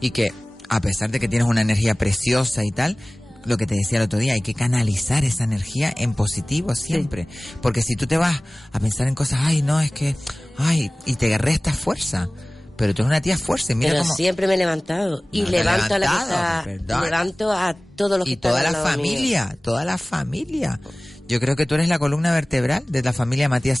y que a pesar de que tienes una energía preciosa y tal, lo que te decía el otro día, hay que canalizar esa energía en positivo siempre, porque si tú te vas a pensar en cosas, ay, no, es que ay, y te restas fuerza. Pero tú eres una tía fuerte, mira Pero cómo siempre me he levantado. Y No levanto a la está. Levanto a todos los que y toda la mío. familia, toda la familia. Yo creo que tú eres la columna vertebral de la familia Matías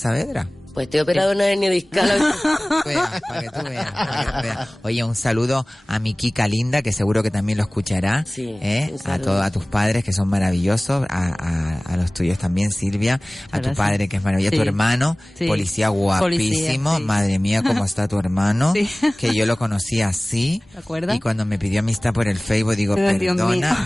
Saavedra. Pues estoy operado una hernia discal. Vea, para que tú veas, para que tú veas. Oye, un saludo a mi Kika linda, que seguro que también lo escuchará. Sí, ¿eh? A todos, a tus padres, que son maravillosos, a, a, a los tuyos también, Silvia, a tu padre, que es maravilloso, a tu hermano, Sí. policía guapísimo, Policía, sí. madre mía, cómo está tu hermano, Sí. que yo lo conocí así. ¿Te acuerdas? Y cuando me pidió amistad por el Facebook, digo, perdona.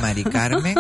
Mari Carmen,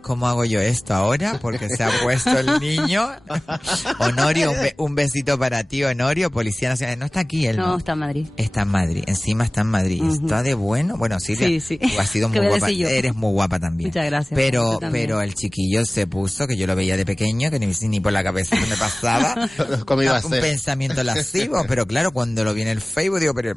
¿cómo hago yo esto ahora? Porque se ha puesto el niño. Honorio, un, be- un besito para ti, Honorio, Policía Nacional. No está aquí él, No, ¿no? está en Madrid. Está en Madrid, encima está en Madrid. Ujú. Está de bueno. Bueno, Silvia, Sí, sí. tú has sido ¿Qué muy guapa. Eres muy guapa también. Muchas gracias, Pero, pero el chiquillo se puso, que yo lo veía de pequeño, que ni, ni por la cabeza se me pasaba. ¿Cómo iba a un ser? pensamiento lascivo, pero claro, cuando lo vi en el Facebook digo, pero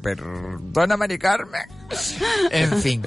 perdona, Mari Carmen. En fin,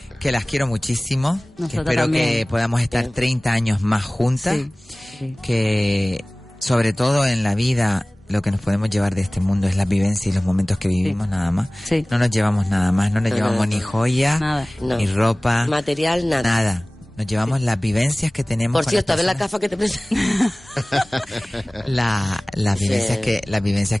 que las quiero muchísimo, que espero que también. podamos estar 30 años más juntas, Sí, sí. que sobre todo en la vida lo que nos podemos llevar de este mundo es la vivencia y los momentos que vivimos nada más. Sí. No nos llevamos nada más, no nos No, llevamos no, ni joya, Nada. No. ni ropa, Material, nada. nada. Nos llevamos las vivencias que tenemos. Por cierto, a ver la gafa que te presento. la, las vivencias que las vivencias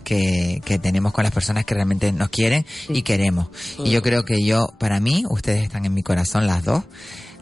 que, que tenemos con las personas que realmente nos quieren y queremos y yo creo que yo para mí ustedes están en mi corazón las dos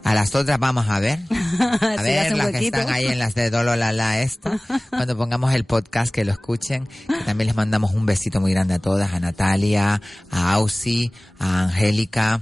a las otras vamos a ver a Sí, ver las que están ahí en las de Dolo la esta cuando pongamos el podcast que lo escuchen que también les mandamos un besito muy grande a todas a Natalia a Ausi a Angélica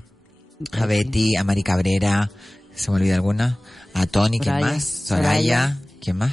a Betty a Mari Cabrera se me olvida alguna a Tony ¿quién Soraya. más? Soraya. ¿quién más?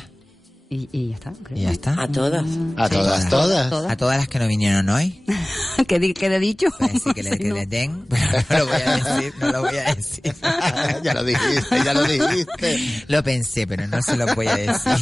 Y, y ya está, creo. y ya está A todas. A todas, todas. Todas. a todas las que no vinieron hoy, ¿Qué, di- qué he dicho? pues sí que, le, Sí, que no. les den, pero no lo voy a decir, no lo voy a decir. ya lo dijiste, ya lo dijiste. Lo pensé, pero no se lo voy a decir.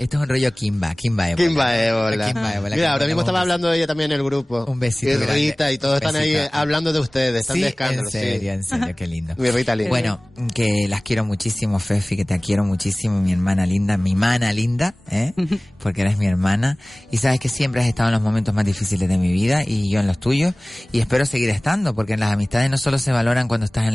Esto es un rollo Kimba, Kimba Ébola. Kimba Ébola. Kimba Ébola, Mira, ahora mismo estaba hablando de ella también en el grupo. Un besito Y grande. Rita y todos están ahí hablando de ustedes, están Sí, de escándalo. en sí. serio, en serio, qué lindo. Mi Rita linda. Bueno, que las quiero muchísimo, Fefi, que te quiero muchísimo, mi hermana linda, mi mana linda, ¿eh? porque eres mi hermana. Y sabes que siempre has estado en los momentos más difíciles de mi vida y yo en los tuyos. Y espero seguir estando, porque las amistades no solo se valoran cuando estás en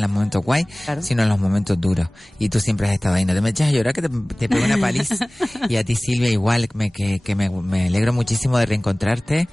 los momentos guay, Claro. sino en los momentos duros. Y tú siempre has estado ahí. No te me echas a llorar que te, te pego una paliza. y a ti, Silvia, igual, me, que, que me, me alegro muchísimo de reencontrarte.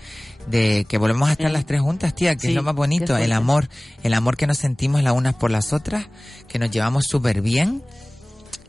De que volvemos a estar las tres juntas, tía, que Sí, es lo más bonito, el amor, el amor que nos sentimos las unas por las otras, que nos llevamos súper bien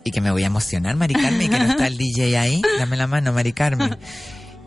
y que me voy a emocionar, Mari Carmen, y que no está el DJ ahí, dame la mano, Mari Carmen,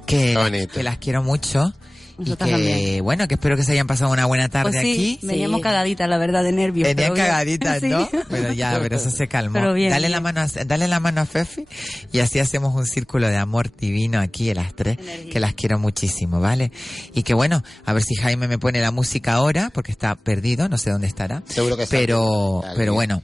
que, bonito. que las quiero mucho y que, también. bueno, que espero que se hayan pasado una buena tarde Pues sí, aquí. veníamos Sí. cagaditas, la verdad, de nervios. Venían cagaditas, ¿no? Sí. Pero ya, pero eso se calmó. Pero bien, dale la mano, a, dale la mano a Fefi y así hacemos un círculo de amor divino aquí en las tres, Energía. que las quiero muchísimo, ¿vale? Y que bueno, a ver si Jaime me pone la música ahora, porque está perdido, no sé dónde estará. Seguro que está Pero, pero bueno,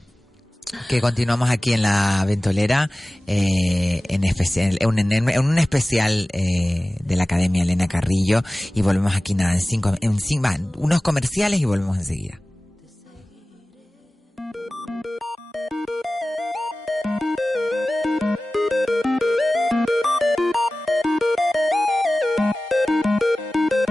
que continuamos aquí en la ventolera eh, en especial en un, especial eh, de la Academia Elena Carrillo y volvemos aquí nada en cinco en cinco va, unos comerciales y volvemos enseguida.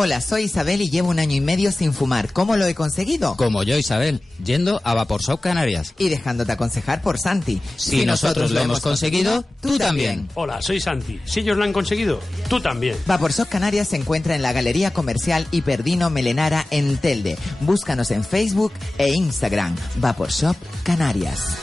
Hola, soy Isabel y llevo un año y medio sin fumar. ¿Cómo lo he conseguido? Como yo, Isabel, yendo a Vapor Shop Canarias. Y dejándote aconsejar por Santi. Si, nosotros, lo hemos conseguido, tú también. Hola, soy Santi. Si ellos lo han conseguido, tú también. Vapor Shop Canarias se encuentra en la Galería Comercial Hiperdino Melenara en Telde. Búscanos en Facebook e Instagram. Vapor Shop Canarias.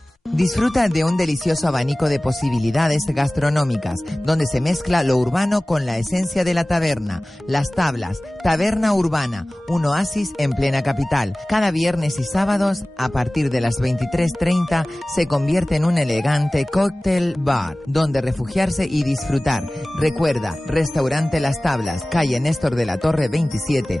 Disfruta de un delicioso abanico de posibilidades gastronómicas, donde se mezcla lo urbano con la esencia de la taberna. Las Tablas, Taberna Urbana, un oasis en plena capital. Cada viernes y sábados, a partir de las 23.30, se convierte en un elegante cóctel bar, donde refugiarse y disfrutar. Recuerda, Restaurante Las Tablas, calle Néstor de la Torre 27.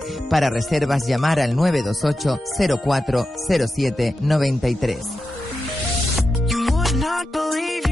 Para reservas, llamar al 928 04 07 93.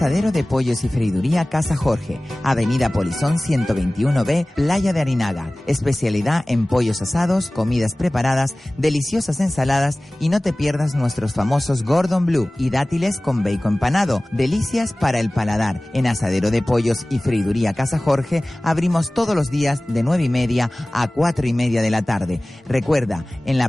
Asadero de Pollos y Freiduría Casa Jorge, Avenida Polizón 121B, Playa de Arinaga. Especialidad en pollos asados, comidas preparadas, deliciosas ensaladas y no te pierdas nuestros famosos Gordon Blue y dátiles con bacon empanado. Delicias para el paladar. En Asadero de Pollos y Freiduría Casa Jorge abrimos todos los días de 9 y media a 4 y media de la tarde. Recuerda, en la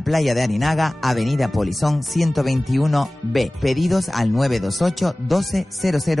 Playa de Arinaga, Avenida Polizón 121B. Pedidos al 928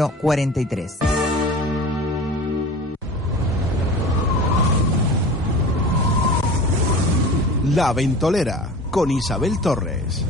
12 0043. La Ventolera con Isabel Torres.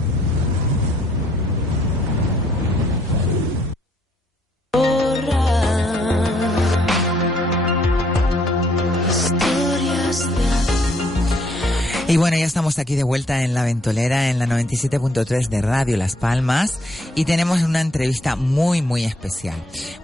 Y bueno, ya estamos aquí de vuelta en La Ventolera, en la 97.3 de Radio Las Palmas, y tenemos una entrevista muy, muy especial.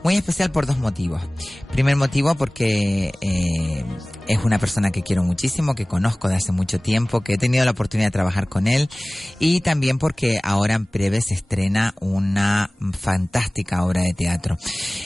Muy especial por dos motivos. Primer motivo porque eh, es una persona que quiero muchísimo, que conozco de hace mucho tiempo, que he tenido la oportunidad de trabajar con él, y también porque ahora en breve se estrena una fantástica obra de teatro.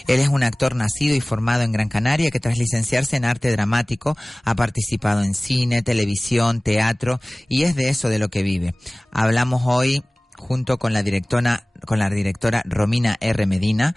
Él es un actor nacido y formado en Gran Canaria que tras licenciarse en arte dramático ha participado en cine, televisión, teatro, y es de eso de lo que vive. Hablamos hoy junto con la directora, con la directora Romina R. Medina,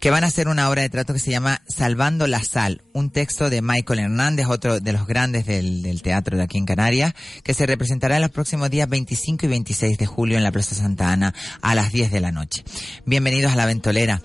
que van a hacer una obra de teatro que se llama Salvando la Sal, un texto de Michael Hernández, otro de los grandes del, del, teatro de aquí en Canarias, que se representará en los próximos días 25 y 26 de julio en la Plaza Santa Ana a las 10 de la noche. Bienvenidos a La Ventolera.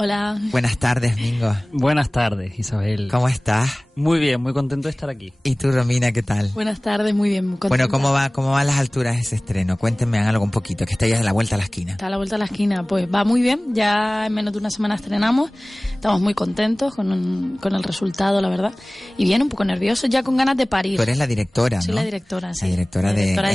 Hola. Buenas tardes, Mingo. Buenas tardes, Isabel. ¿Cómo estás? Muy bien, muy contento de estar aquí. ¿Y tú, Romina, qué tal? Buenas tardes, muy bien. Muy bueno, ¿cómo va, cómo van las alturas ese estreno? Cuéntenme algo un poquito, que está ya a la vuelta a la esquina. Está a la vuelta a la esquina, pues va muy bien. Ya en menos de una semana estrenamos. Estamos muy contentos con, con el resultado, la verdad. Y bien, un poco nerviosos, ya con ganas de parir. Tú eres la directora, ¿no? Soy la directora, sí. La directora, la directora de...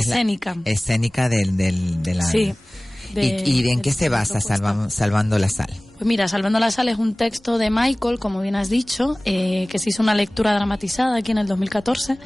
escénica. La escénica del, del, de la... Sí. De, ¿Y, ¿Y, en qué se basa salva, Salvando la Sal? Mira, Salvando la Sal es un texto de Michael, como bien has dicho, eh, que se hizo una lectura dramatizada aquí en el 2014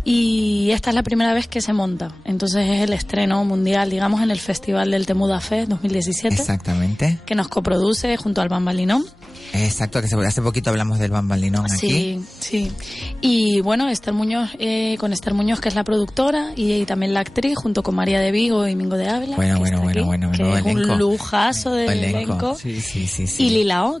y esta es la primera vez que se monta. Entonces es el estreno mundial, digamos, en el Festival del Temuda Fest 2017. Exactamente. Que nos coproduce junto al Bambalinón. Exacto, que hace poquito hablamos del Bambalinón aquí. Sí, sí. Y bueno, Esther Muñoz, eh, con Esther Muñoz, que es la productora, y, y, también la actriz, junto con María de Vigo y Mingo de Ávila. Bueno, bueno, bueno, aquí, bueno, que bueno, es elenco. un lujazo del elenco. elenco. Sí, sí, sí, sí. Y Lilao,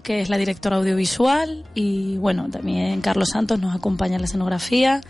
que es la directora audiovisual, y bueno, también Carlos Santos nos acompaña en la escenografía,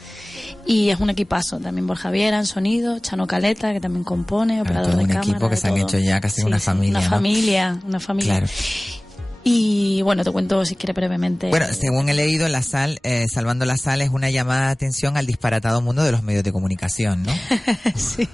y es un equipazo, también Borja Viera en sonido, Chano Caleta, que también compone, operador todo de un cámara. equipo que se han hecho ya casi Sí, una familia. Una ¿no? familia, una familia. Claro. Y bueno, te cuento si quieres brevemente. Bueno, según he leído, la sal, eh, Salvando la Sal es una llamada de atención al disparatado mundo de los medios de comunicación, ¿no? sí.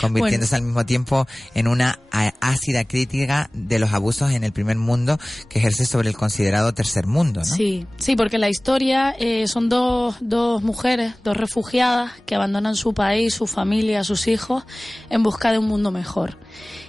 Convirtiéndose al mismo tiempo en una ácida crítica de los abusos en el primer mundo que ejerce sobre el considerado tercer mundo, ¿no? Sí, sí, porque la historia eh, son dos, dos mujeres, dos refugiadas que abandonan su país, su familia, sus hijos en busca de un mundo mejor.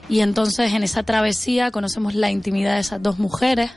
Y entonces en esa travesía conocemos la intimidad de esas dos mujeres,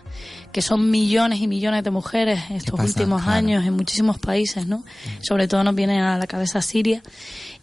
que son millones y millones de mujeres estos últimos claro. años en muchísimos países, ¿no? Sobre todo nos viene a la cabeza Siria.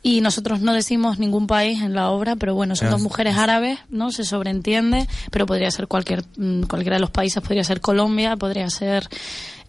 Y nosotros no decimos ningún país en la obra, pero bueno, son Pero- dos mujeres árabes, ¿no? Se sobreentiende, pero podría ser cualquier, mm, cualquiera de los países, podría ser Colombia, podría ser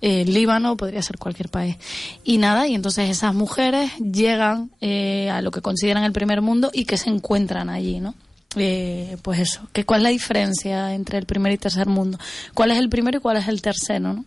eh, Líbano, podría ser cualquier país. Y nada, y entonces esas mujeres llegan eh, a lo que consideran el primer mundo y que se encuentran allí, ¿no? Eh, pues eso, que cuál es la diferencia entre el primer y tercer mundo, cuál es el primero y cuál es el tercero, ¿no?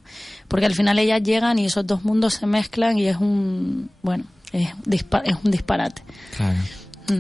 Porque al final ellas llegan y esos dos mundos se mezclan y es un, bueno, es, es un disparate. Claro. Mm.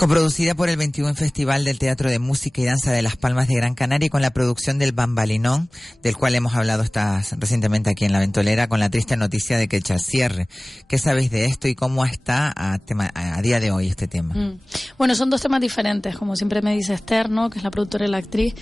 Coproducida por el 21 Festival del Teatro de Música y Danza de Las Palmas de Gran Canaria y con la producción del Bambalinón, del cual hemos hablado esta, recientemente aquí en La Ventolera, con la triste noticia de que el cierre. ¿Qué sabéis de esto y cómo está a, tema- a día de hoy este tema? Mm. Bueno, son dos temas diferentes, como siempre me dice Esther, ¿no? que es la productora y la actriz.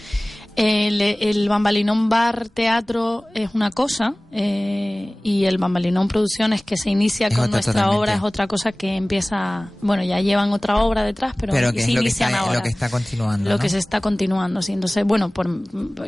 El, el Bambalinón Bar Teatro es una cosa eh, y el Bambalinón Producciones que se inicia Es con nuestra totalmente. obra es otra cosa que empieza, bueno, ya llevan otra obra detrás, pero, Pero que se es lo que, inician está, ahora. lo que está continuando. Lo ¿no? que se está continuando, sí. Entonces, bueno, por,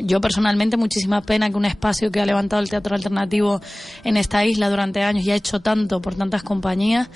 yo personalmente muchísima pena que un espacio que ha levantado el teatro alternativo en esta isla durante años y ha hecho tanto por tantas compañías,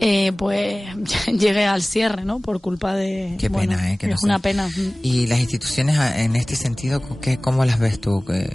eh, pues llegue al cierre, ¿no? Por culpa de... Qué bueno, pena, ¿eh? Que no es una pena. Y las instituciones ah, en este sentido, ¿qué, ¿cómo las ves tú? ¿Qué-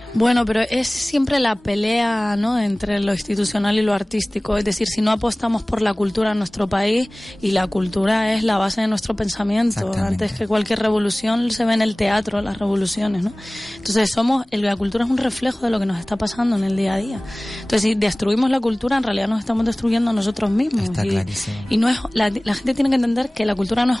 Bueno, pero es siempre la pelea ¿no? entre lo institucional y lo artístico. Es decir, si no apostamos por la cultura en nuestro país, y la cultura es la base de nuestro pensamiento. Antes que cualquier revolución se ve en el teatro, las revoluciones. ¿no? Entonces, somos el- la cultura es un reflejo de lo que nos está pasando en el día a día. Entonces, si destruimos la cultura, en realidad nos estamos destruyendo a nosotros mismos. Está y, clarísimo. y no es, la, la gente tiene que entender que la cultura no es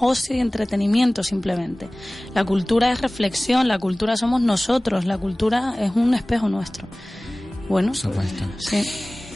ocio y entretenimiento simplemente. La cultura es reflexión, la cultura somos nosotros, la cultura es un espejo nuestro. Bueno, supuesto. sí,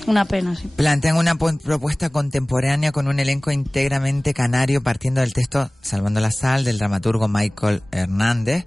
una pena, sí. Plantean una propuesta contemporánea con un elenco íntegramente canario partiendo del texto Salvando la Sal del dramaturgo Michael Hernández,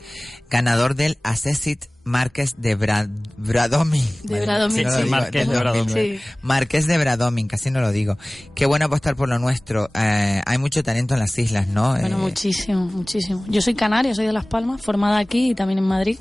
ganador del Assessit Márquez de Bra- Bradomín. De Bradomín, No lo sí. digo, Marqués de no, Bradomín. Sí. Marqués de Bradomín, casi no lo digo. Qué bueno apostar por lo nuestro. Eh, hay mucho talento en las islas, ¿no? Bueno, Eh, muchísimo, muchísimo. Yo soy canaria, soy de Las Palmas, formada aquí y también en Madrid.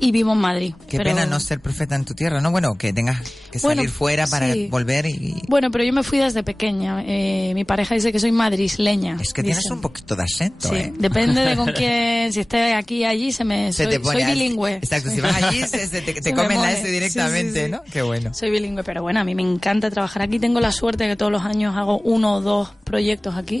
Y vivo en Madrid. Qué pero- pena no ser profeta en tu tierra, ¿no? Bueno, que tengas que Bueno, salir fuera para sí. volver y... Bueno, pero yo me fui desde pequeña. Eh, mi pareja dice que soy madrisleña. Es que tienes un poquito de acento, Sí, ¿eh? depende de con quién, si esté aquí allí, se me, Se soy, te pone soy así. bilingüe. Exacto, si vas allí se, se te, te Se me comes la. S directamente, sí. ¿no? Qué bueno. Soy bilingüe, pero bueno, a mí me encanta trabajar aquí. Tengo la suerte de que todos los años hago uno o dos proyectos aquí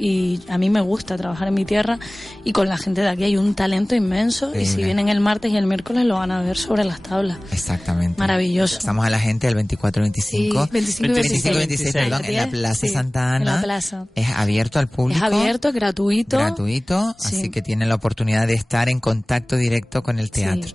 y a mí me gusta trabajar en mi tierra y con la gente de aquí hay un talento inmenso y si vienen el martes y el miércoles lo van a ver sobre las tablas. Exactamente. Maravilloso. Estamos a la gente el 24 25. Sí, 25 y 26. 26, perdón, en la 10, Plaza sí, Santa Ana. en la plaza. Es abierto al público. Es abierto, es gratuito. Gratuito, Sí. así que tienen la oportunidad de estar en contacto directo con el teatro.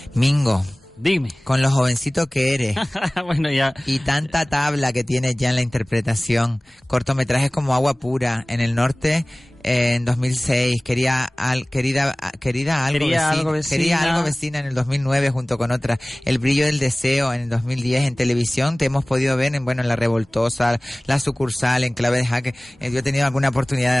Mingo, Dime. con lo jovencito que eres bueno, ya. y tanta tabla que tienes ya en la interpretación, cortometrajes como Agua Pura en el norte eh, en 2006, quería al, querida querida algo, Quería vecina, algo vecina. quería algo vecina en el 2009 junto con otras, El brillo del deseo en el 2010 en televisión te hemos podido ver en bueno en la revoltosa, la sucursal en clave de jaque. Eh, yo he tenido alguna oportunidad de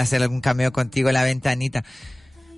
hacer algún cameo contigo en la ventanita.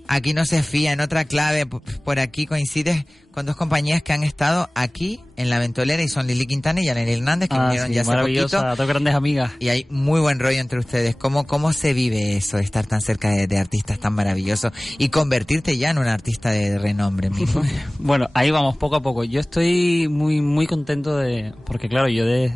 Aquí no se fía, en otra clave, por aquí coincides con dos compañías que han estado aquí en la ventolera y son Lili Quintana y Yaneli Hernández que Ah, vinieron sí, ya hace poquito. dos grandes amigas. Y hay muy buen rollo entre ustedes. ¿Cómo, cómo se vive eso, estar tan cerca de, de artistas tan maravillosos y convertirte ya en un artista de renombre mismo? Bueno, ahí vamos, poco a poco. Yo estoy muy muy contento de... Porque claro, yo de...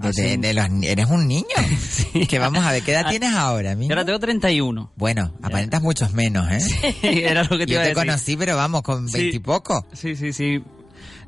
De- de- de los eres un niño. Que vamos a ver, ¿qué edad Ah, tienes ahora, Yo Mingo? ahora tengo 31. Bueno, aparentas muchos menos, ¿eh? Era lo que te Yo iba te decir. conocí, pero vamos, con Sí. veintipoco. Sí, sí, sí.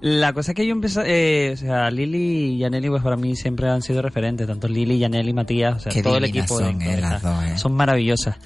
La cosa es que yo empecé, eh, o sea, Lili y Yaneli, pues para mí siempre han sido referentes, tanto Lili, Yaneli, Matías, o sea, Qué todo el equipo de son, eh, las dos, eh. son maravillosas.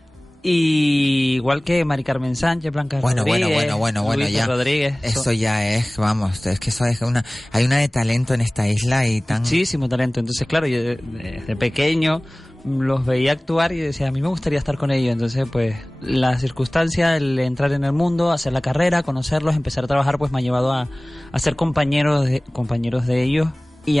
Y igual que Mari Carmen Sánchez, Blanca Bueno, Rodríguez, bueno, bueno, bueno, Luisa ya. Rodríguez, Eso ya es, vamos, es que eso es una, hay una de talento en esta isla y tan... muchísimo talento. Entonces, claro, yo de- desde pequeño mm, los veía actuar y decía, a mí me gustaría estar con ellos. Entonces, pues, la circunstancia, el entrar en el mundo, hacer la carrera, conocerlos, empezar a trabajar, pues me ha llevado a, a ser compañeros de, compañeros de ellos y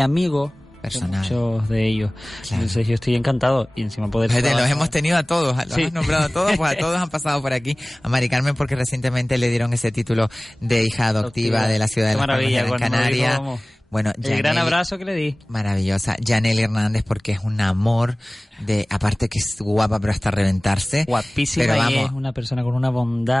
amigos Personal. muchos de ellos. Claro. Entonces, yo estoy encantado y encima poder... Los trabajar- hemos tenido a todos, los Sí. has nombrado a todos, pues a todos han pasado por aquí. A Mari Carmen porque recientemente le dieron ese título de hija adoptiva Adoptiva. de la ciudad de Las de cuando Bueno, El gran abrazo que le di. Maravillosa. Janely Hernández porque es un amor de, aparte que es guapa pero hasta reventarse. Guapísima Pero y es una persona con una bondad.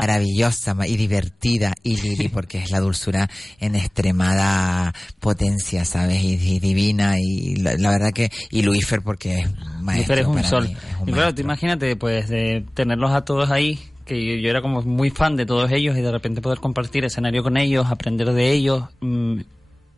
maravillosa ma- y divertida y Lili porque es la dulzura en extremada potencia, ¿sabes? Y, y divina y la, la verdad que y Luífer porque es maestro es un sol. mí, es un y claro, tú imagínate, pues, de tenerlos a todos ahí, que yo, yo era como muy fan de todos ellos y de repente poder compartir escenario con ellos, aprender de ellos. mm,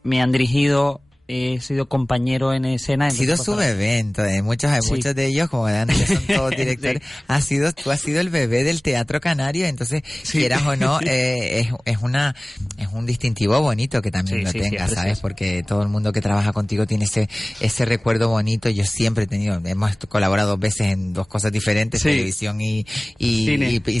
me han dirigido, he sido compañero en escena. Ha sido su pues, bebé, entonces muchos, Sí. muchos de ellos, como antes son todos directores, ha sido, tú has sido el bebé del teatro canario, entonces quieras o no, eh, es, es una, es un distintivo bonito que también Sí, lo sí, sí, tengas, es ¿sabes? Porque todo el mundo que trabaja contigo tiene ese, ese recuerdo bonito. Yo siempre he tenido, hemos colaborado dos veces en dos cosas diferentes, Sí. televisión y, y, Cine. y, y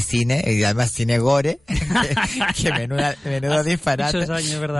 cine, y además cine gore, que, que menuda, menudo disparate.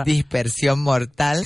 Dispersión mortal.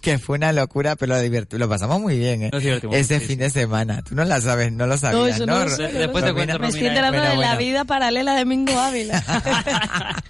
que fue una locura, pero lo, divert- lo pasamos muy bien, ¿eh? Nos divertimos, Ese sí, fin de semana. Tú no la sabes, no lo sabías, eso ¿no? no lo sé, De- después te cuento, Me enterando Bueno, de la vida paralela de Mingo Ávila.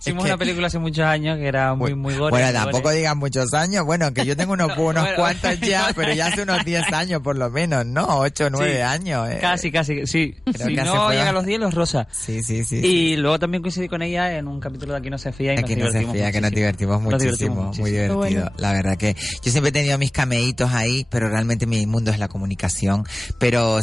Hicimos que- una película hace muchos años que era muy, muy gore. Bueno, muy tampoco gore. digan muchos años. Bueno, que yo tengo unos, unos Bueno. cuantos ya, pero ya hace unos 10 años por lo menos, ¿no? 8 o 9 Sí. años. eh. Casi, casi, sí. Creo si que no llega a los 10, los rosa. Sí, sí, sí. sí. Y luego también coincidí con ella en un capítulo de Aquí no se fía y Aquí nos no se divertimos fía, que nos muchísimo. divertimos Nos muchísimo, divertimos muy muchísimo. divertido. bueno. La verdad que yo siempre he tenido mis cameitos ahí, pero realmente mi mundo es la comunicación. Pero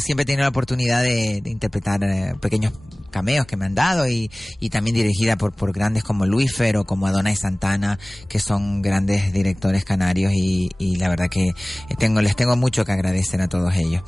siempre he tenido la oportunidad de, interpretar eh, pequeños cameos que me han dado y, y también dirigida por, por grandes como Luífer o como Adonai Santana, que son grandes directores canarios y, y la verdad que tengo, les tengo mucho que agradecer a todos ellos.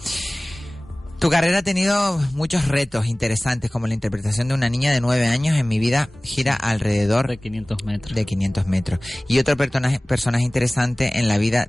Tu carrera ha tenido muchos retos interesantes, como la interpretación de una niña de nueve años en mi vida gira alrededor De 500 metros. de 500 metros. Y otro personaje, personaje interesante en la vida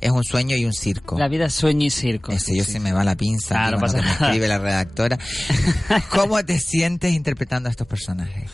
es un sueño y un circo. La vida es sueño y circo. Ese yo Sí. se me va la pinza, lo pasa que me escribe la redactora. ¿Cómo te sientes interpretando a estos personajes?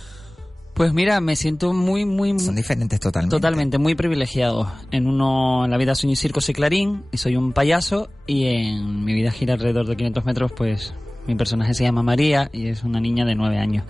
Pues mira, me siento muy, muy, Son diferentes totalmente. totalmente muy privilegiado. En uno, en la vida sueño y circo soy Clarín y soy un payaso y en mi vida gira alrededor de 500 metros, pues mi personaje se llama María y es una niña de 9 años.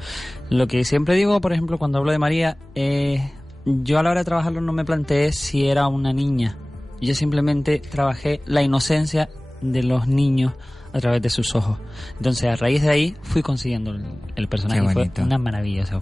Lo que siempre digo, por ejemplo, cuando hablo de María, eh, yo a la hora de trabajarlo no me planteé si era una niña. Yo simplemente trabajé la inocencia de los niños a través de sus ojos. Entonces, a raíz de ahí, fui consiguiendo el, el personaje. Fue una maravilla. o sea,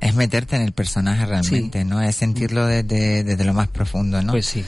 Es meterte en el personaje realmente, ¿no? Es sentirlo desde, desde lo más profundo, ¿no? Pues sí.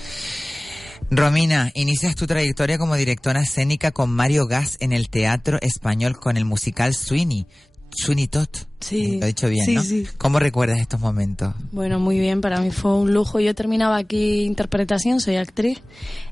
Romina, inicias tu trayectoria como directora escénica con Mario Gas en el Teatro Español con el musical Sweeney. Sweeney Todd. Sí. Lo he dicho bien, Sí, ¿no? sí. ¿Cómo recuerdas estos momentos? Bueno, muy bien, para mí fue un lujo. Yo terminaba aquí interpretación, soy actriz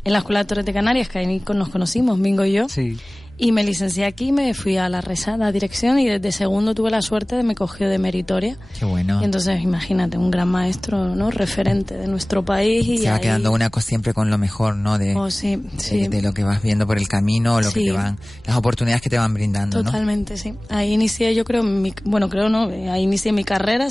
en la Escuela de Torres de Canarias, que ahí nos conocimos, Mingo y yo. Sí. Y me licencié aquí, me fui a la rezada dirección y desde segundo tuve la suerte de me cogió de meritoria. Qué bueno. Y entonces, imagínate, un gran maestro, ¿no? Referente de nuestro país. Y Se va ahí- quedando una cosa siempre con lo mejor, ¿no? De, Oh, sí, sí. de, lo que vas viendo por el camino, que Sí. te van, las oportunidades que te van brindando, ¿no? Totalmente, sí. Ahí inicié, yo creo, mi, bueno, creo no, ahí inicié mi carrera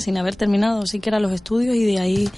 sin haber terminado siquiera los estudios y de ahí,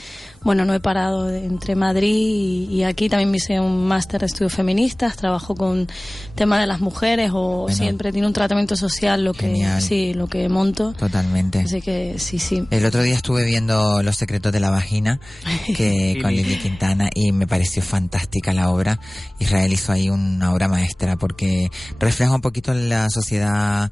bueno, no he parado de- entre Madrid y, y aquí también me hice un máster de estudios feministas, trabajo con tema de las mujeres o Bueno. siempre tiene un tratamiento social lo que, sí, lo que monto. Totalmente. Así que sí, sí. El otro día estuve viendo Los secretos de la vagina que con Lili Quintana y me pareció fantástica la obra. Israel hizo ahí una obra maestra porque refleja un poquito la sociedad,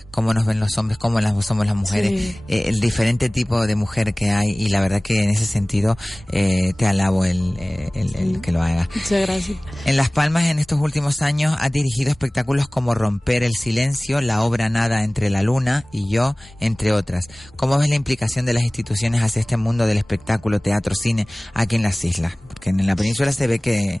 cómo nos ven los hombres, cómo las, somos las mujeres, Sí. eh, el diferente tipo de mujer que hay y la verdad que en ese sentido eh, te alabo el, eh, el- el que lo haga. Muchas gracias. En Las Palmas en estos últimos años ha dirigido espectáculos como Romper el Silencio, La Obra Nada entre la Luna y Yo, entre otras. ¿Cómo ves la implicación de las instituciones hacia este mundo del espectáculo, teatro, cine aquí en las islas? Porque en la península se ve que,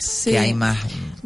Sí. que hay más...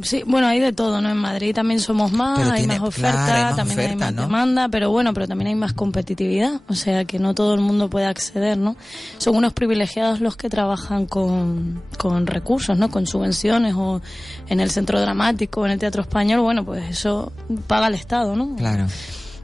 Sí, bueno, hay de todo, ¿no? En Madrid también somos más, Pero hay tiene- más oferta, claro, hay más también hay oferta, más ¿no? demanda, pero bueno, pero también hay más competitividad, o sea que no todo el mundo puede acceder, ¿no? Son unos privilegiados los que trabajan con, con recursos, ¿no? Con subvenciones o en el centro dramático o en el teatro español, bueno, pues eso paga el Estado, ¿no? Claro.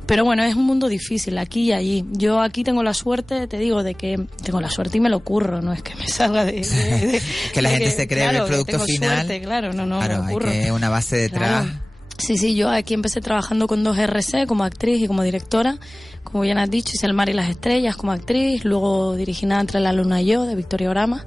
Pero bueno, es un mundo difícil aquí y allí. Yo aquí tengo la suerte, te digo, de que tengo la suerte y me lo curro, no es que me salga de... de- de- Que la de gente se cree claro, el que producto tengo final. suerte, claro, no, no, claro, me hay ocurro. que una base detrás. Claro. Sí, sí, yo aquí empecé trabajando con dos RC como actriz y como directora. Como bien has dicho, hice El mar y las estrellas como actriz, luego dirigí Nada entre la luna y yo de Victoria Orama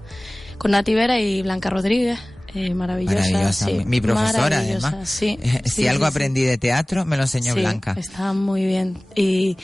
con Nati Vera y Blanca Rodríguez. Eh, maravillosa, Maravillosa. sí, mi, profesora, maravillosa, además. Sí, si algo aprendí de teatro, me lo enseñó Blanca. Está muy bien. Y,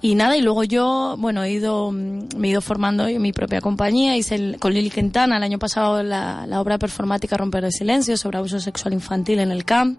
y nada, y luego yo, bueno, he ido, me he ido formando en mi propia compañía. Hice el- con Lili Quintana el año pasado la, la obra performática Romper el Silencio sobre abuso sexual infantil en el CAM.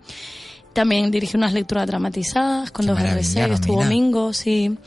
También dirigí unas lecturas dramatizadas con Qué dos maravilla, RC, estuvo domingo, sí.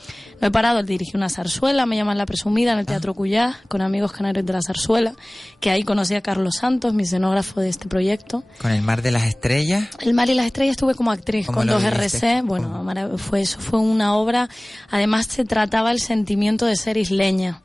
No he parado, dirigí una zarzuela, me llaman La Presumida, en el Teatro Ah. Cuyá, con amigos canarios de la zarzuela, que ahí conocí a Carlos Santos, mi escenógrafo de este proyecto. Con el mar de las estrellas. El Mar y las Estrellas estuve como actriz ¿Cómo con dos? RC. Bueno, marav- fue eso fue una obra. Además se trataba el sentimiento de ser isleña.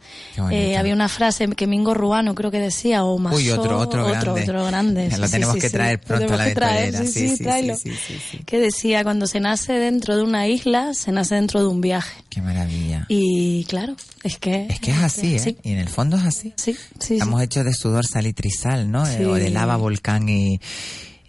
Eh, había una frase que Mingo Ruano creo que decía o más Uy, otro, otro grande. otro grande. Lo sí, tenemos sí, que sí. traer Lo pronto a la. Sí, sí, tráelo. sí, sí, sí. Que decía cuando se nace dentro de una isla se nace dentro de un viaje. Qué maravilla. Y claro, es que Es que es así, ¿eh? Sí. Y en el fondo es así. Sí, sí, Estamos hechos de sudor salitrizal, ¿no? Sí. O de lava, volcán y,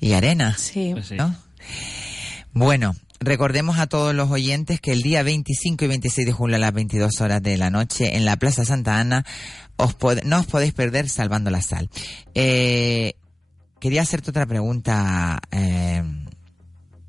y arena. Sí. Pues sí. ¿no? Bueno, recordemos a todos los oyentes que el día 25 y 26 de julio a las 22 horas de la noche en la Plaza Santa Ana os pod- no os podéis perder Salvando la Sal. Eh, quería hacerte otra pregunta. eh,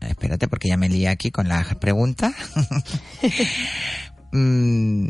espérate porque ya me lié aquí con las preguntas. Mm,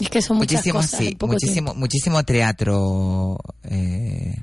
Es que son muchas muchísimo, cosas. sí, muchísimo, muchísimo teatro. eh,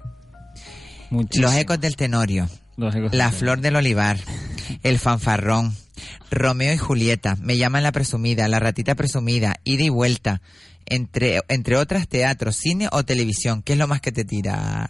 Muchísimo. los ecos del Tenorio. Los ecos La del flor del olivar, el fanfarrón, Romeo y Julieta, me llaman la presumida, la ratita presumida, ida y vuelta, entre, entre otras teatros, cine o televisión. ¿Qué es lo más que te tira?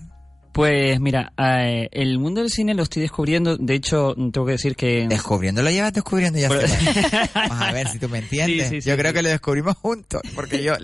Pues mira, eh, el mundo del cine lo estoy descubriendo. De hecho, tengo que decir que. Descubriendo, lo llevas descubriendo ya. Pero-. Vamos a ver si tú me entiendes. Sí, sí, sí, yo creo que lo descubrimos juntos, porque yo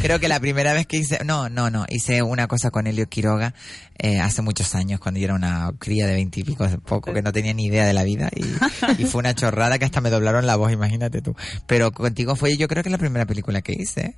creo que la primera vez que hice, no, no, no, hice una cosa con Helio Quiroga eh, hace muchos años, cuando yo era una cría de veintipico, poco, que no tenía ni idea de la vida, y, y fue una chorrada que hasta me doblaron la voz, imagínate tú. Pero contigo fue, yo creo que la primera película que hice.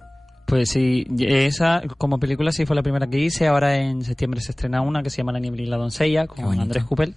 Pues sí, esa como película sí fue la primera que hice. Ahora en septiembre se estrena una que se llama La niebla y la doncella con. Andrés Cupel,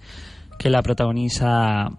que la protagoniza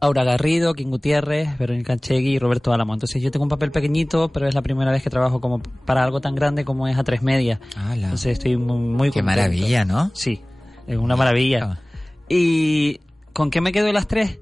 Aura Garrido, King Gutiérrez, Verónica Chegui y Roberto Álamo. Entonces yo tengo un papel pequeñito, pero es la primera vez que trabajo como para algo tan grande como es a tres media. Ala. Entonces estoy muy, muy Qué contento. maravilla, ¿no? Sí, es una maravilla. ¿Y con qué me quedo de las tres?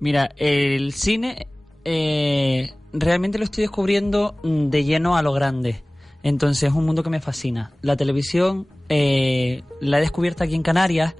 Mira, el cine eh, realmente lo estoy descubriendo mm, de lleno a lo grande. Entonces es un mundo que me fascina. La televisión eh, la he descubierto aquí en Canarias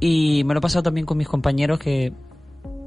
y me lo he pasado también con mis compañeros que,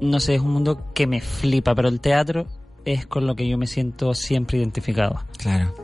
no sé, es un mundo que me flipa, pero el teatro es con lo que yo me siento siempre identificado. Claro.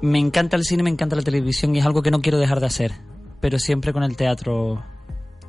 Me encanta el cine, me encanta la televisión y es algo que no quiero dejar de hacer, pero siempre con el teatro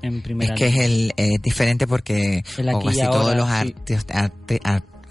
en primera Es que es el eh, diferente porque El aquí o casi ahora, todos los sí.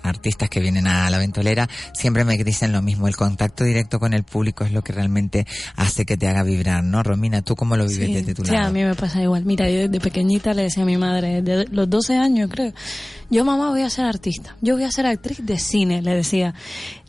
Artistas que vienen a la ventolera siempre me dicen lo mismo. El contacto directo con el público es lo que realmente hace que te haga vibrar, ¿no? Romina, ¿tú cómo lo vives Sí, desde tu sí, lado? a mí me pasa igual. Mira, yo desde pequeñita le decía a mi madre, de los 12 años creo, yo mamá voy a ser artista, yo voy a ser actriz de cine, le decía.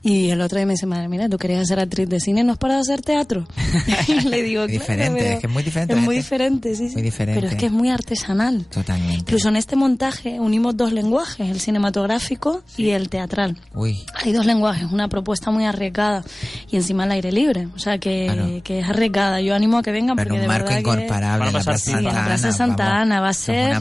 Y el otro día me dice, madre, mira, tú querías ser actriz de cine, no es para hacer teatro. y le digo, Es "Claro, diferente, pero es que es muy diferente, Es la muy diferente, sí, sí. muy diferente. Pero es que es muy artesanal. Totalmente. Incluso en este montaje unimos dos lenguajes, el cinematográfico y el teatral. Uy, Hay dos lenguajes, una propuesta muy arriesgada y encima al aire libre, o sea que, Claro. que es arriesgada. Yo animo a que vengan pero porque un de marco verdad que- en la Plaza sí, Sí, Santa en la Ana. Plaza Santa vamos, Ana va a eso ser una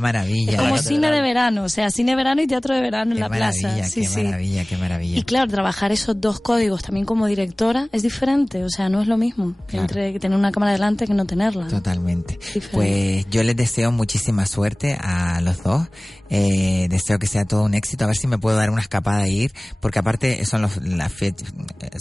maravilla. es como Qué cine de verano, o sea, cine de verano y teatro de verano en Qué la maravilla, plaza. Sí, qué sí. maravilla, qué maravilla. Y claro, trabajar esos dos códigos también como directora es diferente, o sea, no es lo mismo Claro. entre tener una cámara delante que no tenerla. Totalmente. Pues yo les deseo muchísima suerte a los dos. Eh, deseo que sea todo un éxito. A ver si me puedo dar una escapada e ir, porque aparte son los fechas.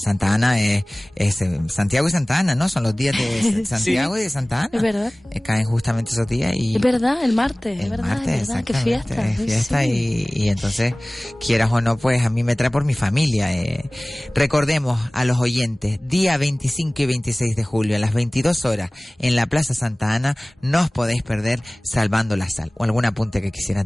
Santa Ana es, es, eh, Santiago y Santa Ana, ¿no? Son los días de Santiago y de Santa Ana. Es verdad. Eh, caen justamente esos días y Es verdad, el martes, es verdad, martes, es verdad, qué fiesta. es fiesta sí. y, y entonces, quieras o no, pues a mí me trae por mi familia. eh. Recordemos a los oyentes, día 25 y 26 de julio a las 22 horas en la Plaza Santa Ana, no os podéis perder Salvando la Sal. ¿O algún apunte que quisieras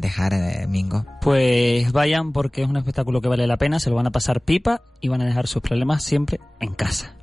dejar, eh, Mingo? Pues vayan porque es un espectáculo que vale la pena, se lo van a pasar pipa y van a dejar sus problemas siempre en casa.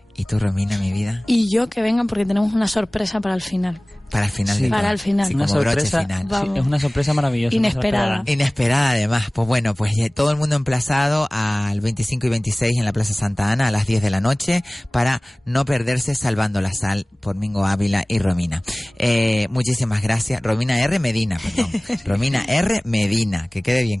¿Y tú, Romina, mi vida? Y yo que vengan porque tenemos una sorpresa para el final. Para el final Sí. de Para el final. Sí, Una sorpresa, final. sí, Vamos. es una sorpresa maravillosa. Inesperada. Inesperada además. Pues bueno, pues todo el mundo emplazado al 25 y 26 en la Plaza Santa Ana a las 10 de la noche para no perderse Salvando la Sal por Mingo Ávila y Romina. Eh, muchísimas gracias. Romina R. Medina, perdón. Romina R. Medina, que quede bien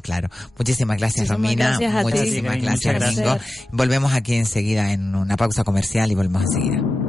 claro. Muchísimas gracias, Muchísimas Romina. gracias a muchísimas gracias. Mingo. Volvemos aquí enseguida en una pausa comercial y volvemos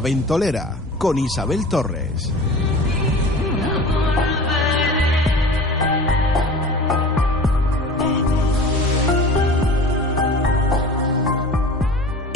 Ventolera con Isabel Torres.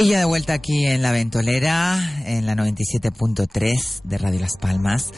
Y ya de vuelta aquí en La Ventolera, en la 97.3 de Radio Las Palmas.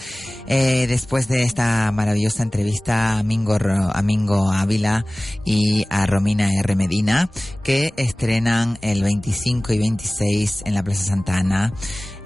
Eh, después de esta maravillosa entrevista a Mingo, a Mingo Ávila y a Romina R. Medina, que estrenan el 25 y 26 en la Plaza Santana.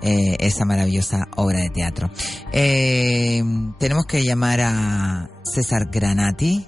Eh, esa maravillosa obra de teatro. Eh, tenemos que llamar a César Granati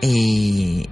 y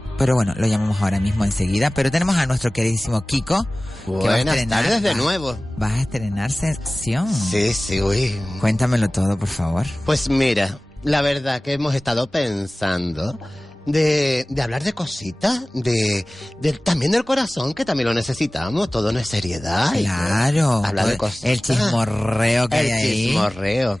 pero bueno, lo llamamos ahora mismo enseguida. Pero tenemos a nuestro queridísimo Kiko. que va a Buenas estrenar- tardes de nuevo. Vas a estrenar sección. Sí, sí, uy. Cuéntamelo todo, por favor. Pues mira, la verdad que hemos estado pensando de, de hablar de cositas, de, de- también del corazón, que también lo necesitamos, todo no es seriedad. y Claro. Hablar de cositas. El chismorreo que El hay ahí. chismorreo.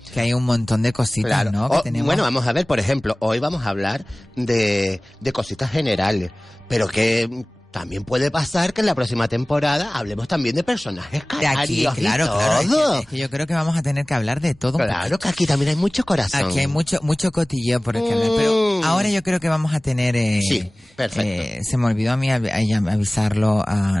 Que hay un montón de cositas, Claro. ¿no? Que O- tenemos. bueno, vamos a ver, por ejemplo, hoy vamos a hablar de, de cositas generales, pero que también puede pasar que en la próxima temporada hablemos también de personajes de aquí, y claro, claro. Es todo. que, es que yo creo que vamos a tener que hablar de todo. Claro que aquí también hay mucho corazón. Aquí hay mucho mucho cotilleo por el que hablar, pero Mm. ahora yo creo que vamos a tener... eh, Sí, perfecto. eh, se me olvidó a mí av- avisarlo a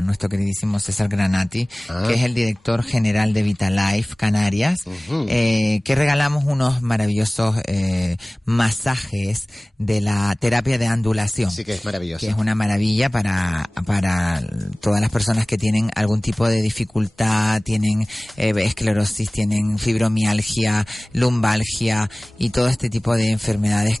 nuestro queridísimo César Granati, Ah. que es el director general de Vitalife Canarias, eh, que regalamos unos maravillosos eh, masajes de la terapia de andulación Sí que es maravilloso. que es una maravilla para, para todas las personas que tienen algún tipo de dificultad, tienen eh, esclerosis, tienen fibromialgia, lumbalgia y todo este tipo de enfermedades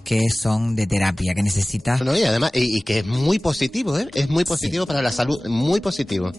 que son de terapia, que necesita. No, y además, y, y que es muy positivo, ¿eh? Es muy positivo para la salud, muy positivo.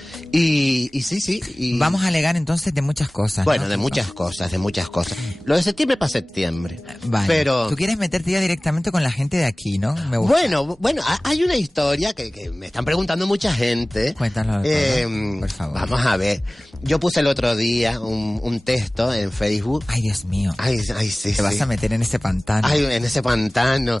Y, y sí, sí. y- Vamos a alegar entonces de muchas cosas. Bueno, ¿no? de muchas cosas, de muchas cosas. Lo de septiembre para septiembre. Vale. Pero... Tú quieres meterte ya directamente con la gente de aquí, ¿no? Me gusta. Bueno, bueno, ha- hay una historia que, que me están preguntando mucha gente. Cuéntanos, Eh, por favor. Vamos a ver. Yo puse el otro día un, un texto en Facebook. Ay, Dios mío. Ay, ay, sí, Te vas a meter en ese pantano. Ay, en ese pantano.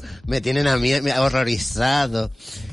Me tienen a mí me- horrorizado.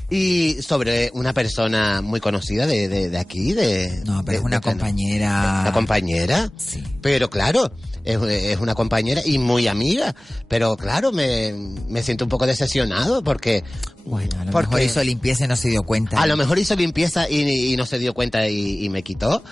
Y sobre una persona muy conocida de, de, de aquí, de... no, pero de- es una compañera. ¿Una compañera? Sí. Pero claro, es, es una compañera y muy amiga. Pero claro, me, me siento un poco decepcionado porque... Bueno, a lo porque mejor hizo limpieza y no se dio cuenta. a lo mejor hizo limpieza y, y no se dio cuenta y, y me quitó.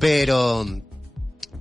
Pero...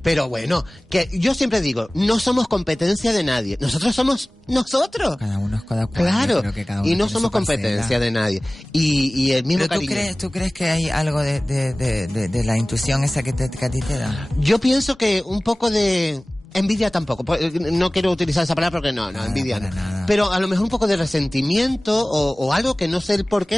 Pero bueno, que yo siempre digo, no somos competencia de nadie. Nosotros somos nosotros. Cada uno es cada cual. Claro. que cada uno Y no somos parcela. competencia de nadie. Y, y el mismo Pero tú crees, tú crees que hay algo de, de, de, la intuición esa que, te, que a ti te da. Yo pienso que un poco de envidia tampoco. No quiero utilizar esa palabra porque no, no, envidia no. Pero a lo mejor un poco de resentimiento o, o algo que no sé el por qué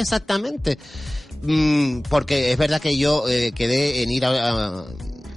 exactamente. Mm, porque es verdad que yo eh, quedé en ir a, a-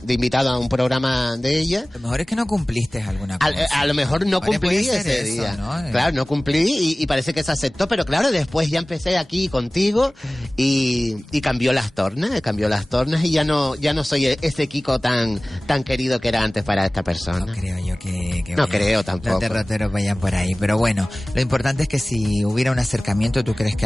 de invitado a un programa de ella. A lo mejor es que no cumpliste alguna cosa. a lo mejor no cumplí ese eso, día. ¿no? Eh. Claro, no cumplí y, y parece que se aceptó, pero claro, después ya empecé aquí contigo y, y cambió las tornas, cambió las tornas y ya no ya no soy ese Kiko tan tan querido que era antes para esta persona. No creo yo que... que No creo Los tampoco. derroteros vayan por ahí. Pero bueno, lo importante es que si hubiera un acercamiento, ¿tú crees que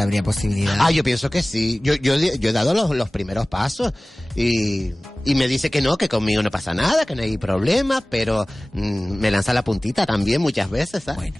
habría posibilidad? Ah, yo pienso que sí. Yo, yo, yo he dado los, los primeros pasos y, y me dice que no, que conmigo no pasa nada, que no hay problema, pero mm, me lanza la puntita también muchas veces, ¿sabes?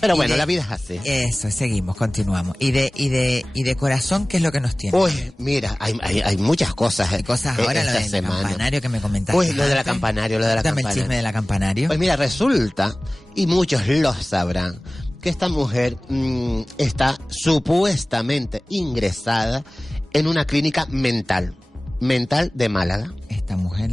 pero Y bueno, de- la vida es así. Eso, seguimos, continuamos. Y de, y de, y de corazón, ¿qué es lo que nos tiene? Uy, mira, hay, hay, hay muchas cosas. Hay cosas ahora, lo del campanario que me comentaste. Uy, lo de la campanario, lo de la Dame el campanario. chisme de la campanario. Pues mira, resulta, y muchos lo sabrán, que esta mujer mm, está supuestamente ingresada en una clínica mental, mental de Málaga. Esta mujer,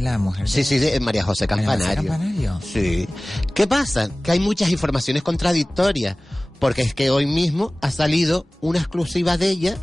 la mujer. Sí, sí, de María José María José Campanario. Campanario. Sí. ¿Qué pasa? Que hay muchas informaciones contradictorias, porque es que hoy mismo ha salido una exclusiva de ella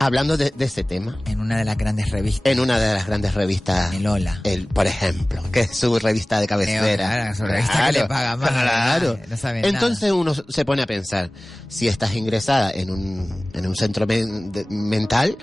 hablando de, de ese tema. En una de las grandes revistas. En una de las grandes revistas. El Hola. El, por ejemplo, que es su revista de cabecera. su revista que le paga más, Claro. no saben Entonces uno se pone a pensar, si estás ingresada en un, en un centro men- de- mental,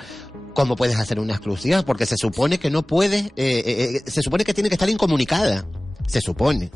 ¿cómo puedes hacer una exclusiva? Porque se supone que no puedes, eh, eh, eh, se supone que tiene que estar incomunicada. Se supone.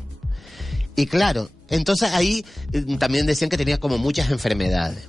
Y claro, entonces ahí eh, también decían que tenía como muchas enfermedades.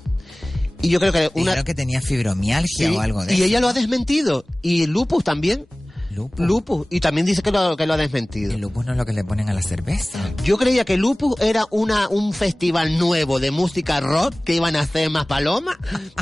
Y yo creo que una... Dijeron que tenía fibromialgia Sí, o algo de y eso. ella lo ha desmentido. Y lupus también. Lupus. Y también dice que lo, que lo ha desmentido. El lupus no es lo que le ponen a la cerveza. Yo creía que Lupus era una, un festival nuevo de música rock que iban a hacer más palomas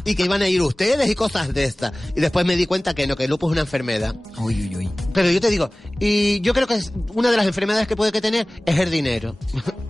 y que iban a ir ustedes y cosas de estas. Y después me di cuenta que no, que el lupus es una enfermedad. Uy, uy, uy. Pero yo te digo, y yo creo que es una de las enfermedades que puede que tener es el dinero.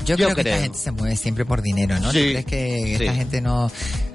Yo, creo, que esta gente se mueve siempre por dinero, ¿no? ¿Tú Sí, crees que sí. esta gente no...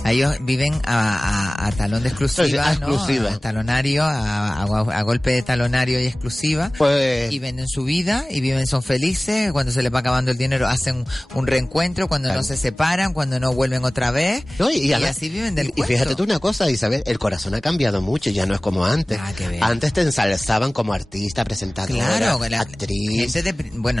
Ellos viven a, a- a talón de exclusiva, Sí, a ¿no? exclusiva. A talonario, a, golpe de talonario y exclusiva. Pues... Y venden su vida y viven, son felices. Cuando se les va acabando el dinero hacen un reencuentro. Cuando Claro. no se separan, cuando no vuelven otra vez. No, y, y así viven del y cuento. fíjate tú una cosa, Isabel, el corazón ha cambiado mucho, ya no es como antes. Ver. Antes te ensalzaban como artista, presentadora, Claro, la- actriz. de- bueno,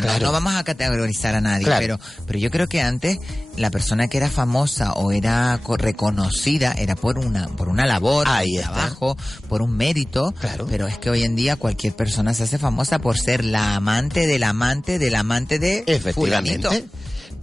no- Claro. no, vamos a categorizar a nadie, pero, pero yo creo que antes la persona que era famosa o era co- reconocida era por una, por una labor, Ahí por un trabajo, por un mérito, pero es que hoy en día cualquier persona se hace famosa por ser la amante del amante del amante de Efectivamente. fulanito.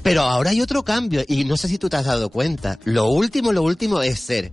Pero ahora hay otro cambio, y no sé si tú te has dado cuenta. Lo último, lo último es ser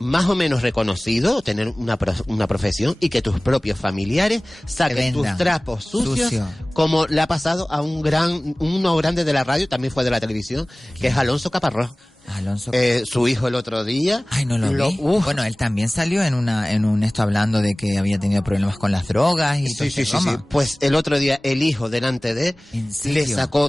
más o menos reconocido, tener una, pro- una profesión y que tus propios familiares saquen tus trapos sucios, Sucio. como le ha pasado a un gran, uno grande de la radio, también fue de la televisión, que es Alonso Caparrós. Alonso Eh, su hijo el otro día. Ay, no lo, vi. Bueno, él también salió en una en un esto hablando de que había tenido problemas con las drogas y todo Sí, sí, este sí, sí. broma. Pues el otro día el hijo delante de ¿En le sacó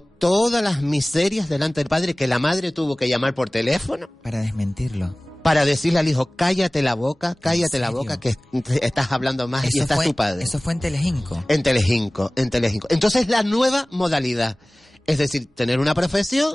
todas las miserias delante del padre que la madre tuvo que llamar por teléfono Para desmentirlo. Para decirle al hijo, cállate la boca, cállate la boca, que est- estás hablando más y Eso está fue, tu padre. eso fue en Telecinco. En Telecinco, en Telecinco. Entonces la nueva modalidad. Es decir, tener una profesión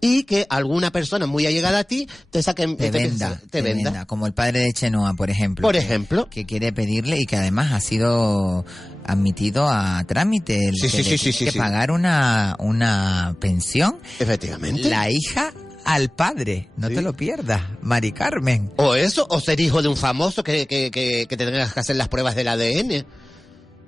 y que alguna persona muy allegada a ti te saque te te venda, te te venda. venda, como el padre de Chenoa, por ejemplo. Por ejemplo. Que quiere pedirle y que además ha sido admitido a trámite el Sí, que sí, sí, que pagar una, una pensión. Efectivamente. La hija al padre. No te lo pierdas, Mari Carmen. O eso, o ser hijo de un famoso que, que, que, que tengas que hacer las pruebas del ADN.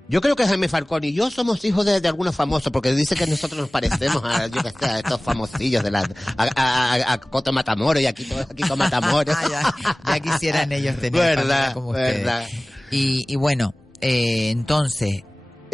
Yo creo que Jaime Falcón y yo somos hijos de, de algunos famosos, porque dice que nosotros nos parecemos a, yo que sé, a estos famosillos de la, a, a, a- Coto Matamoros y a Kiko, a Kiko Matamoros. ya, ya quisieran ellos tener Verdad, como verdad. Y, y bueno, eh, entonces,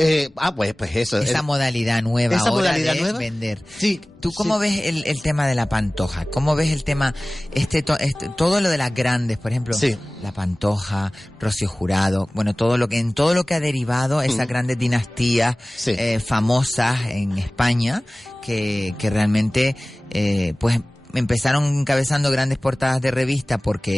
Eh, ah, pues, pues eso. esa el- modalidad nueva esa ahora modalidad de nueva. vender. Sí. ¿Tú cómo ves el, el tema de la pantoja? ¿Cómo ves el tema, este, to- este- todo lo de las grandes, por ejemplo? Sí. La pantoja, Rocío Jurado, bueno, todo lo que, en todo lo que ha derivado esas Mm. grandes dinastías Sí. eh, famosas en España, que, que realmente, eh, pues, empezaron encabezando grandes portadas de revista porque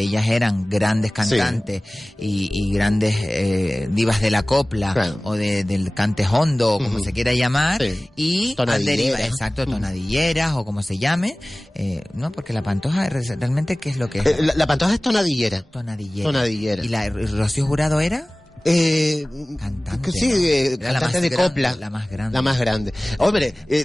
ellas eran grandes cantantes y, y grandes eh, divas de la copla Claro. o de, del cante hondo o como se quiera llamar Sí. y Tonadilleras. derivado, exacto, tonadilleras o como se llame, eh, ¿no? Porque la pantoja re- realmente ¿qué es lo que es? eh, la, la pantoja es tonadillera. Tonadillera. Tonadillera. ¿Y la Rocío Jurado era? Eh, Cantante, sí, ¿no? eh, cantante de grande, copla. la más grande. La más grande. Hombre, eh,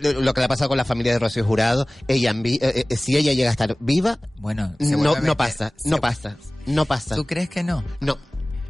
lo, lo que le ha pasado con la familia de Rocío Jurado, ella eh, eh, si ella llega a estar viva, Bueno, no, no pasa, no pasa, no pasa. ¿Tú crees que no? No,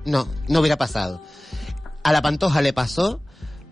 no, no hubiera pasado. A la Pantoja le pasó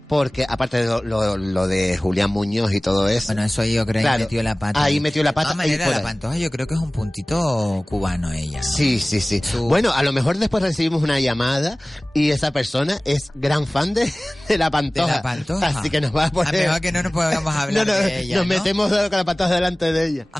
porque, aparte de lo, lo- lo de Julián Muñoz y todo eso. Bueno, eso yo creo que metió la pata. ahí metió la pata De la pantoja yo creo que es un puntito cubano ella. ¿no? Sí, sí, sí. Su- Bueno, a lo mejor después recibimos una llamada y esa persona es gran fan de, de la Pantoja. De la Pantoja. Así que nos va a A poner... mejor que no nos podamos hablar No, no, de ella, nos ¿no? metemos con la Pantoja delante de ella.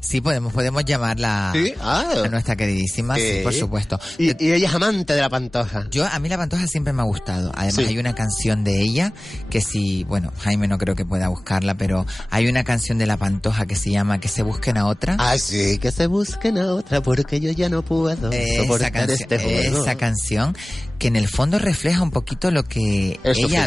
Sí, podemos, podemos llamarla Sí, ah. a nuestra queridísima, sí, Sí. por supuesto. Y, y ella es amante de la Pantoja. Yo, a mí la Pantoja siempre me ha gustado. Además, Sí. hay una canción de ella que si, bueno, Jaime no creo que pueda buscarla, pero hay una canción de la Pantoja que se llama Que se busquen a otra. Ah, sí, que se busquen a otra porque yo ya no puedo esa, soportar canción, este juego. esa canción que en el fondo refleja un poquito lo que El ella ha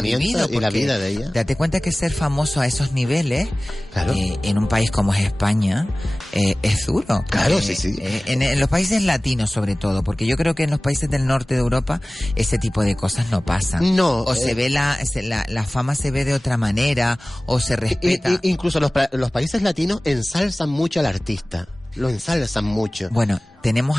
vivido. y la porque vida de ella. Date cuenta que ser famoso a esos niveles Claro. eh, en un país como es España eh, es duro. Claro, Eh, sí, sí. eh, en, en los países latinos sobre todo, porque yo creo que en los países del norte de Europa ese tipo de cosas no pasan. No, O se ve la, se- la, la fama se ve de otra manera o se respeta. i- incluso los países latinos ensalzan mucho al artista. Lo ensalzan mucho. Bueno, tenemos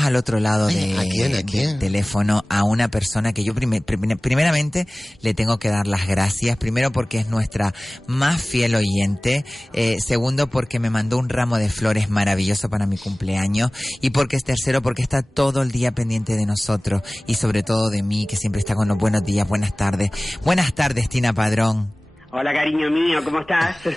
al otro lado de, ¿a quién, a del teléfono a una persona que yo prime- prim- primeramente le tengo que dar las gracias. Primero porque es nuestra más fiel oyente. Eh, segundo porque me mandó un ramo de flores maravilloso para mi cumpleaños. Y porque es tercero porque está todo el día pendiente de nosotros. Y sobre todo de mí, que siempre está con los buenos días, buenas tardes. Buenas tardes, Tina Padrón. Hola, cariño mío, ¿cómo estás?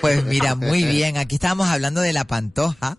Pues mira, muy bien. Aquí estábamos hablando de la Pantoja,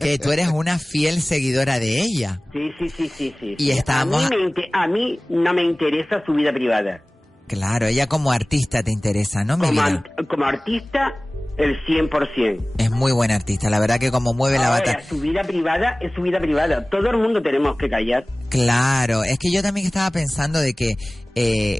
que tú eres una fiel seguidora de ella. Sí, sí, sí, sí, sí. Y estábamos- A mí, me a mí no me interesa su vida privada. Claro, ella como artista te interesa, ¿no, mi Como, vida? art- como artista, el 100%. Es muy buena artista, la verdad que como mueve la Ahora, bata. su vida privada es su vida privada. Todo el mundo tenemos que callar. Claro, es que yo también estaba pensando de que eh,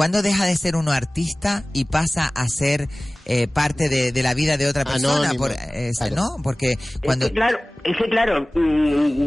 cuando deja de ser uno artista y pasa a ser eh, parte de, de la vida de otra persona, por, eh, claro. ¿no? Porque cuando... Es que claro, es que claro, mm,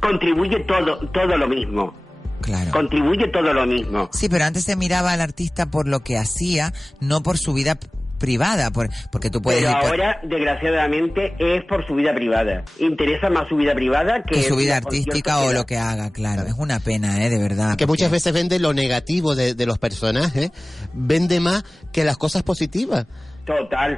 contribuye todo, todo lo mismo. Claro. Contribuye todo lo mismo. Sí, pero antes se miraba al artista por lo que hacía, no por su vida privada, por, porque tú puedes Pero ir por- ahora, desgraciadamente, es por su vida privada. Interesa más su vida privada que, que su vida artística o lo que haga, claro. Es una pena, ¿eh? De verdad. que muchas porque- veces vende lo negativo de, de los personajes, vende más que las cosas positivas. Total,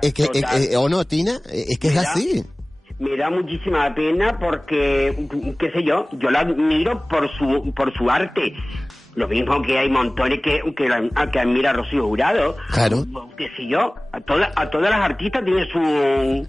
Es que, total. es- es- ¿O no, Tina? Es que es así. Me da muchísima pena porque, qué sé yo, yo la admiro por su, por su arte. Lo mismo que hay montones que, que, la- que admira a Rocío Jurado. Claro. Qué sé yo, a, toda- a todas las artistas tiene su,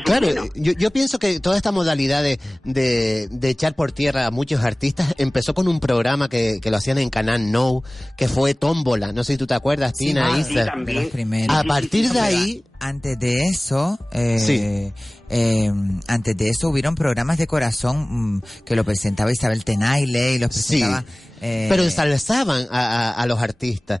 Claro, yo, yo pienso que toda esta modalidad de, de, de echar por tierra a muchos artistas empezó con un programa que, que lo hacían en Canal No, que fue Tómbola. No sé si tú te acuerdas, Sí, Tina, Isa. sí, también. De los primeros. A partir de ahí, Antes de eso, eh, Sí. eh, antes de eso hubieron programas de corazón mm, que lo presentaba Isabel Tenaile y los presentaba... eh, pero ensalzaban a, a- a los artistas.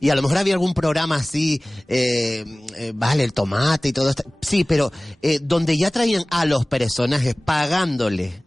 Y a lo mejor había algún programa así, eh, eh, vale, el tomate y todo esto. Sí, pero eh, donde ya traían a los personajes pagándole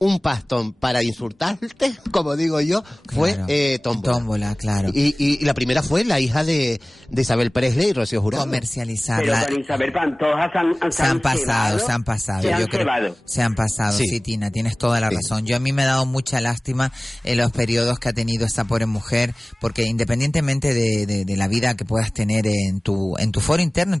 un pastón para insultarte, como digo yo, fue Claro. eh, Tómbola. Tómbola, claro. Y, y- y la primera fue la hija de, de Isabel Presley y Rocío Jurado. Comercializar. Pero la- con Isabel Pantoja se han, Se han pasado, se han pasado. Se han yo creo- se han pasado, sí. Sí. Tina, tienes toda la razón. Yo a mí me ha dado mucha lástima en los periodos que ha tenido esta pobre mujer, porque independientemente de, de- de la vida que puedas tener en tu, en tu foro interno, en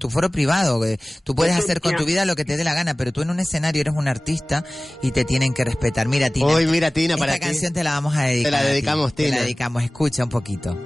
tu foro privado, eh, tú puedes hacer con tu vida lo que te dé la gana, pero tú en un escenario eres un artista y te tienen que respetar. Mira, Tina. Hoy, mira, Tina, esta para ti. canción te la vamos a dedicar. Te la a ti. dedicamos, Te la Tina. dedicamos, escucha un poquito.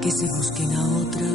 que se busquen a otra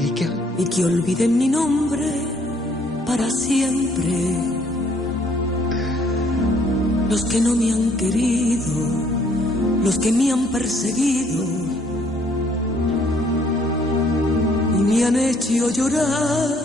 ¿Y qué? y que olviden mi nombre para siempre. Los que no me han querido, los que me han perseguido me han hecho llorar,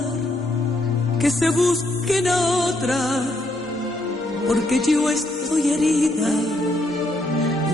que se busquen otra, porque yo estoy herida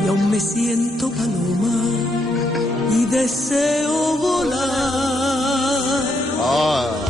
y aún me siento paloma y deseo volar. Que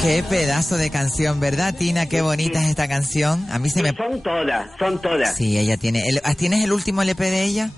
Qué pedazo de canción, ¿verdad, Tina? Qué bonita es esta canción. A mí se me... Son todas, son todas. Sí, ella tiene... el- ¿Tienes el último LP de ella?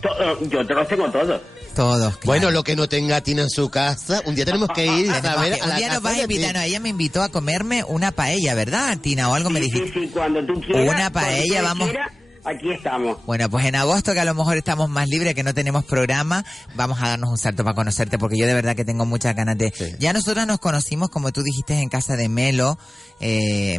To- yo te los tengo todos. Todos. Bueno, lo que no tenga Tina en su casa, un día tenemos que ir a ver un la día nos casa vas a invitar, no, ella me invitó a comerme una paella, ¿verdad, Tina? O algo me Sí, dijiste. sí, sí, cuando tú quieras. Una paella, vamos. quieras, aquí estamos. Bueno, pues en agosto, que a lo mejor estamos más libres, que no tenemos programa, vamos a darnos un salto para conocerte, porque yo de verdad que tengo muchas ganas de... Ya nosotros nos conocimos, como tú dijiste, en casa de Melo, eh,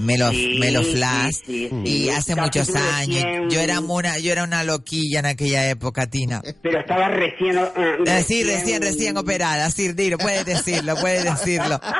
Melo, Sí, Melo sí, Flash, sí, sí. y hace muchos años. Yo era una, yo era una loquilla en aquella época, Tina. Pero estaba recién... eh, Eh, sí, recién, recién operada, sí, dilo, puedes decirlo, puedes decirlo.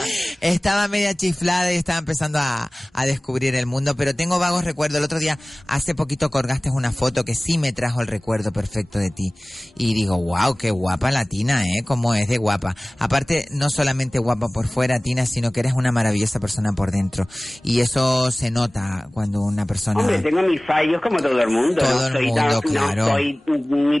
estaba media chiflada y estaba empezando a, a descubrir el mundo, pero tengo vagos recuerdos. El otro día, hace poquito colgaste una foto que sí me trajo el recuerdo perfecto de ti. Y digo, wow, qué guapa la Tina, ¿eh? Cómo es de guapa. Aparte, no solamente guapa por fuera, Tina, sino que eres una maravillosa persona por dentro. Y eso se nota cuando una persona... Hombre, tengo mis fallos como todo el mundo. Todo no el soy, mundo, tan- claro. no soy ni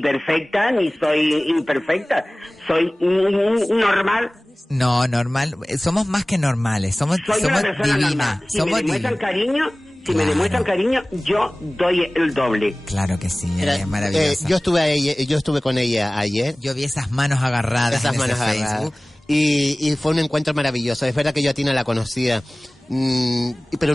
perfecta ni soy imperfecta. Soy normal. No, normal. Somos más que normales. Somos, Soy somos divinas. Si Somos me demuestran cariño, si me demuestran cariño, yo doy el doble. Claro que sí, Era- es eh, maravillosa. yo estuve ahí- yo estuve con ella ayer. Yo vi esas manos agarradas Esas en ese manos agarradas. Facebook. Y, y fue un encuentro maravilloso. Es verdad que yo a Tina la conocía, mm, pero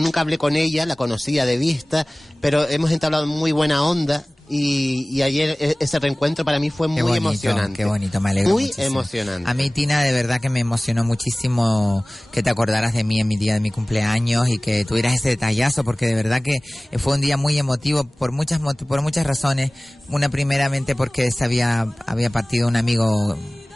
nunca hablé con ella, la conocía de vista, pero hemos entablado muy buena onda. Y, y ayer e- ese reencuentro para mí fue muy Qué bonito, emocionante. qué bonito, me alegro Muy muchísimo. emocionante. A mí, Tina, de verdad que me emocionó muchísimo que te acordaras de mí en mi día de mi cumpleaños y que tuvieras ese detallazo, porque de verdad que fue un día muy emotivo por muchas por muchas razones. Una primeramente porque se había, había partido un amigo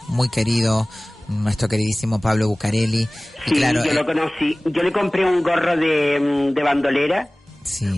muy querido, nuestro queridísimo Pablo Bucarelli. Y Sí, claro, yo eh, lo conocí. Yo le compré un gorro de, mm, de bandolera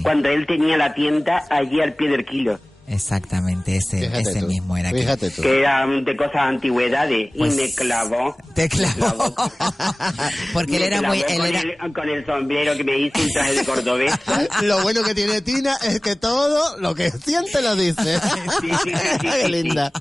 cuando él tenía la tienda allí al pie del kilo. exactamente, ese, Fíjate ese tú, mismo era. que- Fíjate tú. Que era mm, de cosas antigüedades. Pues, y me clavó. Te clavó. Porque él era muy... Él con, era, el, con el sombrero que me hizo un traje de cordobés. Lo bueno que tiene Tina es que todo lo que siente lo dice. Sí, sí, sí, sí, Qué sí, linda.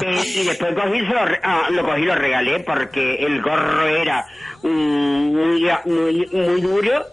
Eh, y después cogí, lo, ah, lo cogí y lo regalé porque el gorro era mm, muy, muy, muy duro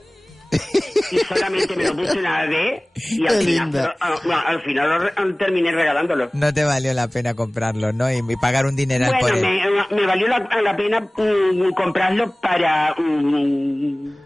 y solamente me lo puse una vez y al final, ah, ah, al final lo re- terminé regalándolo. no te valió la pena comprarlo, ¿no? Y, pagar un dineral por Bueno, él. me, me valió la, la pena mm, comprarlo para... mm,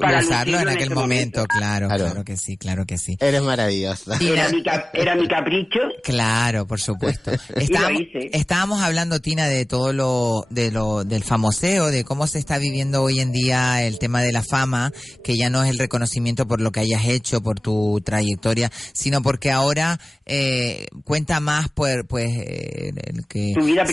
para usarlo en aquel momento, momento. claro, Claro. claro que sí, claro que sí. Eres maravillosa. era, mi, cap- era mi capricho Claro, por supuesto. y lo Estábamos, hice. estábamos hablando, Tina, de todo lo, de lo, del famoseo, de cómo se está viviendo hoy en día el tema de la fama, que ya no es el reconocimiento por lo que hayas hecho, por tu trayectoria, sino porque ahora eh, cuenta más, por, pues, eh, el que... Tu vida se-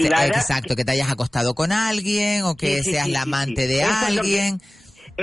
privada. Exacto, que te hayas acostado con alguien o que Sí, sí, seas sí, la amante sí. de Eso es lo que- alguien.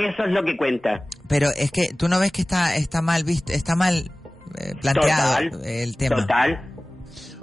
Eso es lo que cuenta. Pero es que tú no ves que está, está mal visto, está mal eh, planteado Total, el tema. Total.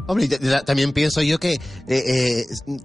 Hombre, también pienso yo que eh, eh,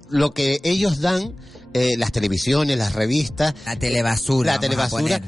lo que ellos dan, eh, las televisiones, las revistas, La telebasura. la telebasura,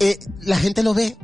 eh, la gente lo ve.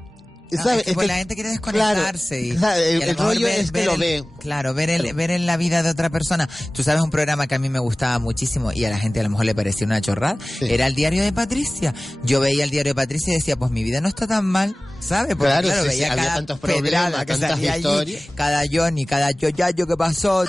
No, ¿sabes? es que pues que- la gente quiere claro, desconectarse y, claro, el- y a lo el rollo es que lo el- ve. Claro, ver el, ver en la vida de otra persona. Tú sabes un programa que a mí me gustaba muchísimo y a la gente a lo mejor le parecía una chorrada. Era el diario de Patricia. Yo veía el diario de Patricia y decía, pues mi vida no está tan mal, ¿sabes? Porque Claro, claro, sí, sí, veía había cada tantos pedrada problemas, que salía allí, historias. cada Johnny, cada yo, ya, yo, ¿qué pasó?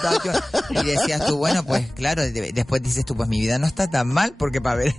Y decías tú, bueno, pues claro, de- después dices tú, pues mi vida no está tan mal, porque para ver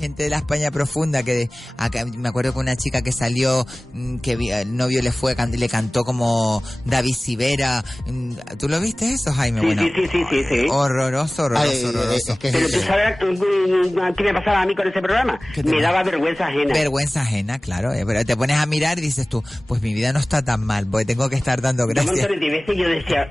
gente de la España profunda, que de- acá, me acuerdo que una chica que salió, mm, que vi- el novio le fue, le cantó como David Sivera. mm, ¿Tú lo viste eso, Jaime? Sí, bueno, sí, sí, sí, sí, sí. Horroroso, horroroso, Ay, horroroso. es que- Pero tú sabes mm, qué me pasaba a mí con ese programa. ¿Qué te Me daba vergüenza ajena. Vergüenza ajena, claro. eh, Pero te pones a mirar y dices tú, pues mi vida no está tan mal, porque tengo que estar dando Yo gracias. montones de veces yo decía,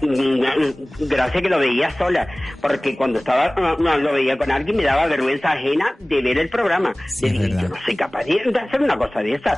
mm, gracias que lo veía sola, porque cuando estaba, no, no, lo veía con alguien me daba vergüenza ajena de ver el programa. Sí, de es decir, verdad. yo no soy capaz de, de hacer una cosa de esa.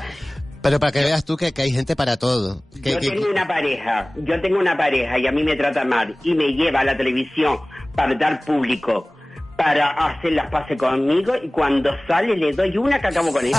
Pero para que veas tú que, que hay gente para todo. Que, Yo que- tengo una pareja, yo tengo una pareja y a mí me trata mal y me lleva a la televisión para dar público, para hacer las paces conmigo y cuando sale le doy una que acabo con él.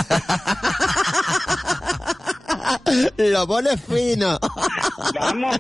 Lo pones fino. Vamos,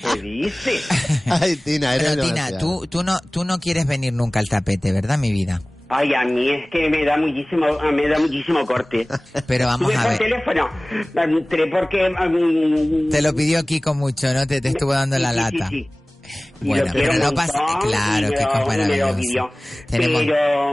¿qué dice? Ay, Tina, eres Pero Tina, tú, no, tú no quieres venir nunca al tapete, ¿verdad, mi vida? Ay, a mí es que me da muchísimo, me da muchísimo corte. Pero vamos Tuve a por ver. teléfono, entré porque... mm, Te lo pidió Kiko mucho, ¿no? Te, te estuvo dando la sí, lata. sí. Bueno, pero no pasa. Claro, Kiko es maravilloso. Tenemos- Pero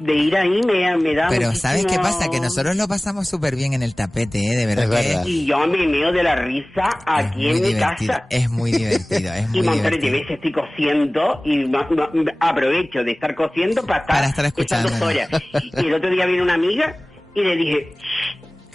de ir ahí me, me da Pero ¿sabes qué pasa? Que nosotros lo pasamos súper bien en el tapete, ¿eh? De verdad Es que verdad. Y yo me meo de la risa aquí en mi divertido. casa. Es muy divertido, es muy Y montones de divertido. veces estoy cosiendo y ma- ma- aprovecho de estar cosiendo para estar, Para estar estas dos escuchando. horas. Y el otro día vino una amiga y le dije,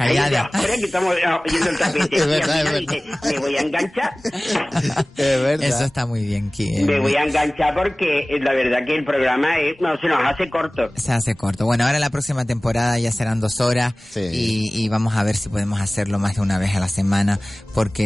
Callada. Ahora que estamos ah, oyendo el tapete. Es verdad, es dice, me voy a enganchar. Es verdad. Eso está muy bien. Que, Me voy a enganchar porque eh, la verdad que el programa es, no, se nos hace corto. Se hace corto. Bueno, ahora la próxima temporada ya serán dos horas y, y vamos a ver si podemos hacerlo más de una vez a la semana porque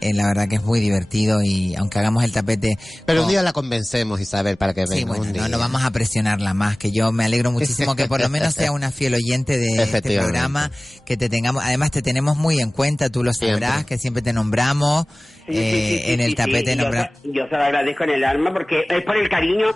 eh, la verdad que es muy divertido y aunque hagamos el tapete... Pero con- un día la convencemos, Isabel, para que venga Sí, bueno, un no, día. no vamos a presionarla más, que yo me alegro muchísimo que por lo menos sea una fiel oyente de este programa, que te tengamos, además te tenemos muy en cuenta, tú lo sabrás, Siempre. que siempre te nombramos, Sí, eh, sí, sí, en el tapete sí, yo Yo se lo agradezco en el alma porque es por el cariño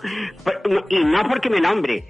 por- no- y no porque me nombre.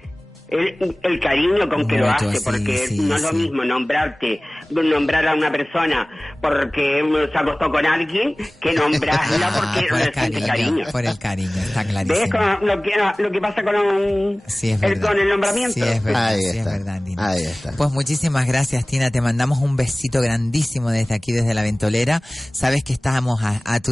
El, el cariño con que lo hace, porque no es lo mismo nombrarte, nombrar a una persona porque se acostó con alguien, que nombrarla porque Ah, por el siente cariño, cariño. por el cariño, está ¿Ves clarísimo. con lo que, lo que pasa con, un- Sí, es el, con el nombramiento? Sí, es verdad, Ahí sí, es está. verdad, Tina. Ahí está. Pues muchísimas gracias, Tina. Te mandamos un besito grandísimo desde aquí, desde la ventolera. Sabes que estamos a, a tu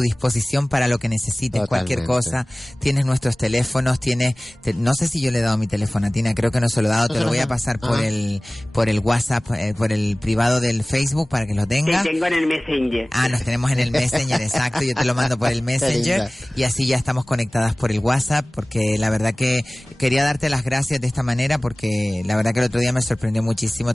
disposición para lo que necesites, cualquier cosa. Tienes nuestros teléfonos, tienes, te- no sé si yo le he dado mi teléfono a Tina, creo que no se lo he dado, te lo voy a pasar por el, por el WhatsApp, eh, por el privado del Facebook para que lo Te tengas. tengo en el Messenger. Ah, nos tenemos en el Messenger, exacto. Yo te lo mando por el Messenger y así ya estamos conectadas por el WhatsApp porque la verdad que quería darte las gracias de esta manera porque la verdad que el otro día me sorprendió muchísimo.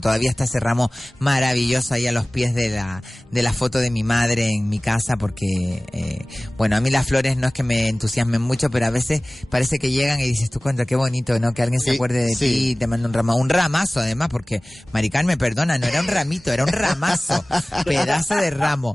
Todavía está ese ramo maravilloso ahí a los pies de la, de la foto de mi madre en mi casa porque, eh, bueno, a mí las flores no es que me entusiasmen mucho, pero a veces parece que llegan y dices tú contra qué bonito, ¿no? Que alguien se acuerde de ti y te manda un ramo, un ramazo además porque Maricar me perdona, no era un ramito, era un ramazo, pedazo de ramo.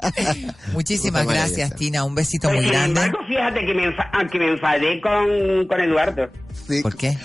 Muchísimas gracias, esa. Tina. Un besito Pero muy sin grande. embargo, fíjate que me, enfa- ah, que me enfadé con, con Eduardo. ¿Por qué?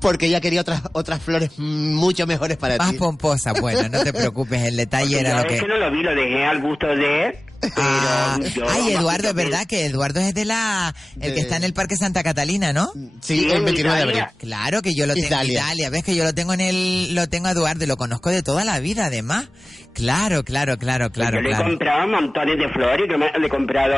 Porque ella quería otras otras flores mucho mejores para Más ti. pomposa, bueno, no te preocupes, el detalle Porque era lo es que... que no lo vi, lo dejé al gusto de él. Pero Ah, yo- ay, Eduardo, es verdad que Eduardo es de la... El que está en el Parque Santa Catalina, ¿no? Sí, el 29 de abril. Claro que yo lo tengo Italia. Italia. Ves que yo lo tengo en el... Lo tengo a Eduardo y lo conozco de toda la vida, además. Claro, claro, claro, claro, yo le he claro. comprado montones de flores, que me- le he comprado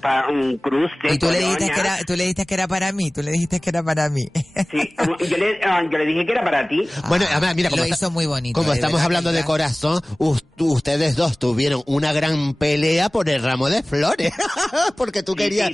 para un cruce. Y tú le dijiste que era, tú le dijiste que era para mí, tú le dijiste que era para mí. Sí, yo, le, ah, yo le dije que era para ti. Bueno, además, mira, como, lo está- hizo muy bonito. como estamos verdad, hablando de corazón, us- ustedes dos tuvieron una gran pelea por el ramo de flores. porque tú querías...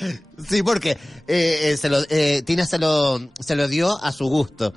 Sí, porque eh, eh, se lo, eh, Tina se lo, se lo dio a su gusto.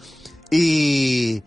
Y,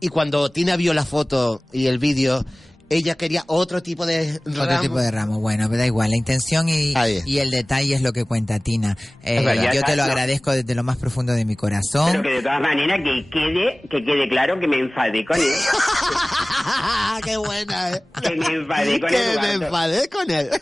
y cuando Tina vio la foto y el vídeo, ella quería otro tipo de ramo. Otro tipo de ramo, bueno, pero da igual, la intención y, y el detalle es lo que cuenta Tina. Eh, yo te lo no. agradezco desde lo más profundo de mi Pero corazón. que de todas maneras que quede, que quede claro que me enfadé con él. ¡Qué buena! eh. Que me enfadé con Que Eduardo. me enfadé con él.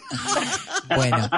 Bueno,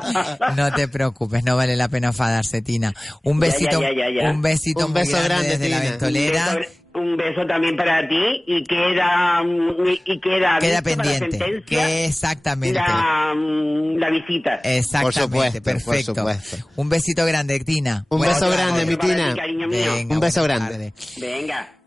no te preocupes, no vale la pena enfadarse, Tina. Un besito, ya, ya, ya. un besito Un muy beso grande, grande, desde la Tina. ventolera. Un beso, también para ti y queda mm, y, queda Queda pendiente. sentencia Que exactamente. la, mm, la visita. Exactamente, Por supuesto, perfecto. por supuesto. Un besito grande, Tina. Un Buenas beso grande, mi ti, Tina. cariño mío. Venga, Un beso grande. Venga.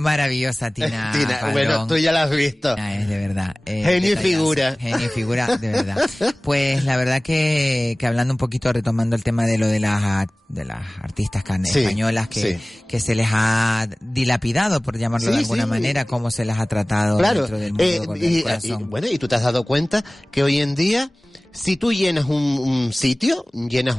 Maravillosa, Tina. Tina, Padrón. bueno, tú ya la has visto. Ah, es de verdad. eh, Genio y figura. Genio y figura, de verdad. Pues la verdad que, que hablando un poquito, retomando el tema de lo de las, de las artistas can- Sí, españolas que, sí. que se les ha dilapidado, por llamarlo de alguna manera, cómo se les ha tratado Claro. dentro del mundo eh, con y, el y, corazón. bueno, y tú te has dado cuenta que hoy en día, si tú llenas un, un sitio, llenas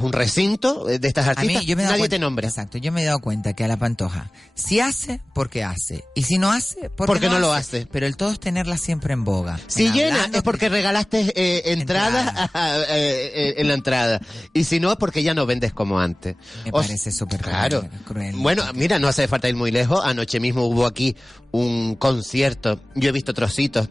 un recinto eh, de estas A mí, artistas, yo me nadie cuenta- te nombra. Exacto, yo me he dado cuenta que a la pantoja, si hace, porque hace. Y si no hace, porque, Porque no lo hace. Pero el todo es tenerla siempre en boga. Si En llena hablando, es porque regalaste eh, entradas eh, eh, en la entrada. Y si no es porque ya no vendes como antes. Me O- parece súper Claro. cruel. Bueno, mira, no hace falta ir muy lejos. Anoche mismo hubo aquí un concierto. Yo he visto trocitos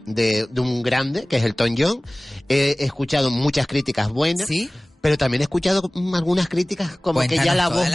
de, de un grande, que es el Tom John. He escuchado muchas críticas buenas. Sí. Pero también he escuchado algunas críticas como que ya la voz,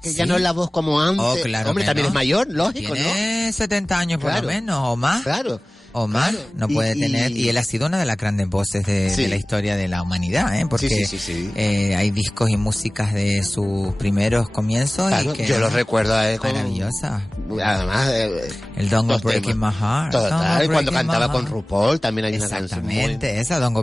que ya no es la voz como antes. Oh, claro Hombre, también no. es mayor, lógico, ¿no? Tiene 70 años por Claro. lo menos, o más. Claro. O más, no Y- puede y- tener. Y él ha sido una de las grandes voces de, Sí. de la historia de la humanidad, ¿eh? Porque Sí, sí, eh, hay discos y músicas de sus primeros comienzos. Claro, y que yo lo recuerdo a él con- Maravillosa. Además, eh, El Don't Go los Breaking. My Heart. Total, Go cuando cantaba con. RuPaul también hay una canción muy... Exactamente, esa Don't Go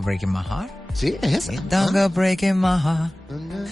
Breaking My Heart. Sí, es esa. Don't Go Breaking My Heart.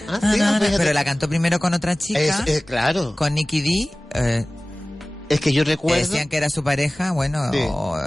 Ah, sí, ah, pero la cantó primero con otra chica. Es- es- claro. Con Nicky D. eh, Es que yo recuerdo... Decían que era su pareja, bueno, Sí. o,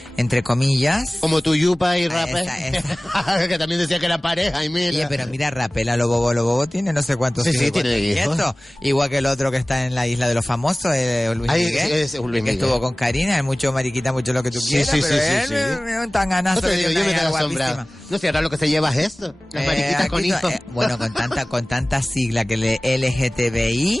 entre comillas. Como tu Yupa y Ah, Rapel. que también decía que era pareja y mira. Oye, pero mira, Rapela lo bobo, lo bobo tiene no sé cuántos Sí, hijos, sí, tiene hijos. Igual que el otro que está en la isla de los famosos, eh, Luis Ay, Miguel. sí, es Luis que Miguel. estuvo con Karina, es mucho mariquita, mucho lo que tú Sí, quieras, sí, pero sí, sí, él sí. es un tan ganazo No te digo, yo me quedo asombrado. No sé, ahora lo que se lleva es esto. Las Eh, mariquitas con hijos. eh, bueno, con tanta, con tanta sigla que le LGTBI.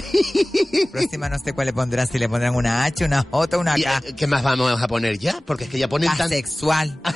próxima no sé cuál le pondrán, si le pondrán una H, una J, una ¿Y, K. eh, ¿Qué más vamos a poner ya? Porque es que ya ponen tan... Asexual.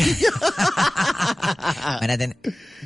Van a tener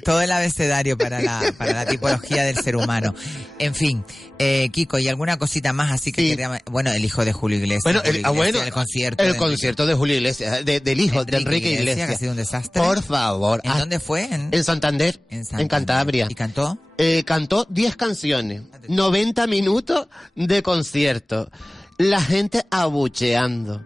todo el abecedario para la, para la tipología del ser humano. En fin, eh, Kiko, ¿y alguna cosita más así que quería- Bueno, el hijo de Julio Iglesias. Bueno, el, ah, Iglesias, bueno, el concierto. El de- concierto de Julio Iglesias, de- del hijo de Enrique Iglesias. que ha sido un desastre. Por favor. ¿En Ah, dónde fue? En, En Santander, en, Santander. Cantabria. ¿Y cantó? Eh, cantó 10 canciones, 90 minutos de concierto. La gente abucheando.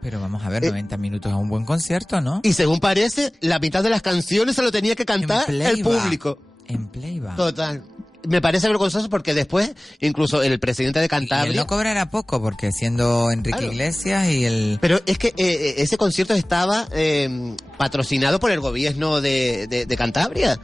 Pero vamos a ver, Eh, 90 minutos a un buen concierto, ¿no? Y según parece, la mitad de las canciones se lo tenía que cantar el público. En playback. Total. Me parece vergonzoso porque después, incluso el presidente de Y él Cantabria... no cobrará poco, porque siendo Enrique Claro. Iglesias y el... Pero es que eh, eh, ese concierto estaba eh, patrocinado por el gobierno de, de- de Cantabria.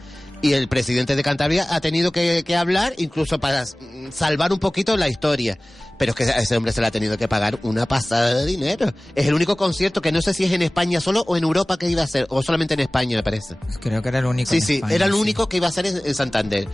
Y el presidente de Cantabria ha tenido que, que hablar incluso para mm, salvar un poquito la historia. Pero es que a ese hombre se le ha tenido que pagar una pasada de dinero. Es el único concierto que no sé si es en España solo o en Europa que iba a ser. O solamente en España, me parece. Creo que era el único Sí, en sí, España, era el sí. único que iba a ser en, en Santander.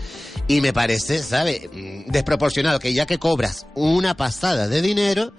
Y me parece, ¿sabe? Mm, Desproporcionado que ya que cobras una pasada de dinero,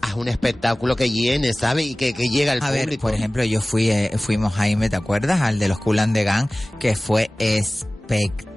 haz un espectáculo que llene, ¿sabe? Y que, que llega al A ver, por ejemplo, yo fui, eh, fuimos Jaime, ¿te acuerdas? Al de los Kulan de Gang, que fue espectacular.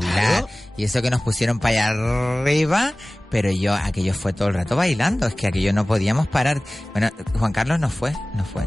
Claro. Y eso que nos pusieron para allá arriba, pero yo, aquello fue todo el rato bailando, es que aquello no podíamos parar. Bueno, Juan Carlos no fue, no fue.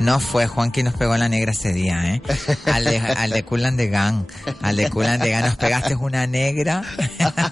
No fue, Juan quien nos pegó la negra ese día, ¿eh? Al de, al de de Gang. Al de Kulan de Gang nos pegaste una negra.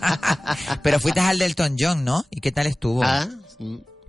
Pero fuiste al del Elton John, ¿no? ¿Y qué tal estuvo? Ah.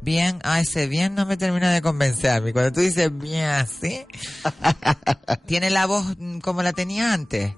Bien, ah, ese bien no me termina de convencer a mí. Cuando tú dices bien así, tiene la voz como la tenía antes.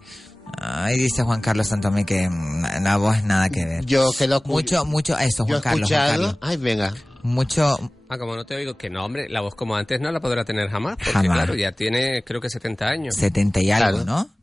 Ahí dice Juan Carlos Santomé que mm, la voz nada que ver. Yo que lo Mucho, mucho, eso, Juan Carlos, Juan. Carlos. Ay, venga. Mucho, Ah, como no te oigo, que no, hombre, la voz como antes no la podrá tener jamás, porque Jamás. claro, ya tiene creo que 70 años. 70 y algo, Claro. ¿no?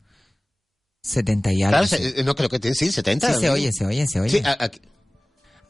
70 y algo. Claro, sí. se- no creo que tiene, sí, 70. Sí, se oye, se oye, se oye. Sí, aquí-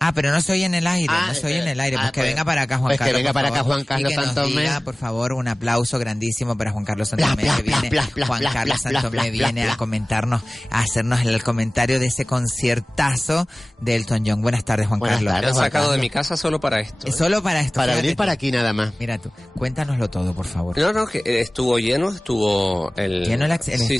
Ah, pero no se oye en el aire, Ah, no se oye en eh, el aire. ah, Pues que pues- venga para acá Juan pues que Carlos. venga por para acá Juan Carlos que Santomé. por favor, un aplauso grandísimo para Juan Carlos Santomé, bla, que bla, viene, bla, bla, Juan bla, Carlos Santomé viene bla. a comentarnos, a hacernos el comentario de ese conciertazo de Elton John. Buenas tardes, Juan Buenas Carlos. Tardes. han Juan sacado de mi casa solo para esto. Es Solo para esto. Para venir para aquí nada más. Mira tú, cuéntanoslo todo, por favor. No, no, que estuvo lleno, estuvo el... Lleno el ex- el sí,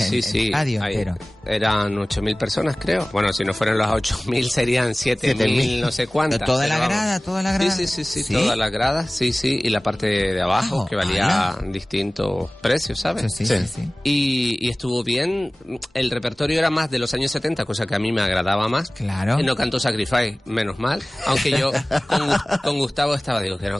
sí, el sí. estadio Ahí entero. Eran 8.000 personas, creo. Bueno, si no fueran las 8.000 serían 7.000, 7.000. no sé cuántas. Toda pero la vamos. grada, toda la grada. Sí, sí, sí, sí, ¿Sí? toda la grada, sí, sí, y la parte de abajo, Abajo, que valía ala. distintos precios, ¿sabes? Sí, sí, sí, sí. Y, y estuvo bien. El repertorio era más de los años 70, cosa que a mí me agradaba más. Claro. Y no cantó Sacrifice, menos mal. Aunque yo con, con Gustavo estaba, digo, que no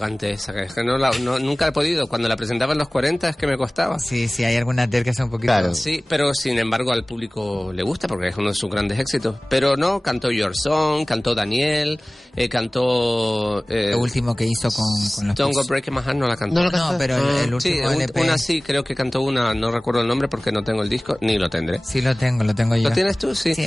cante esa, que no la- no- nunca he podido. Cuando la presentaba en los 40 es que me costaba. Sí, sí, hay algunas de él que son un poquito... Claro. Sí, pero sin embargo al público le gusta porque es uno de sus grandes éxitos. Pero no, cantó Your Song, cantó Daniel, eh, cantó... Eh, Lo último que hizo con, con los Don't Go. Breaking My Heart no la cantó. No lo No, cantó. pero el, el Sí, último un- LP... una sí, creo que cantó una, no recuerdo el nombre porque no tengo el disco, ni lo tendré. Sí, lo tengo, lo tengo yo. ¿Lo tienes tú? Sí. Sí,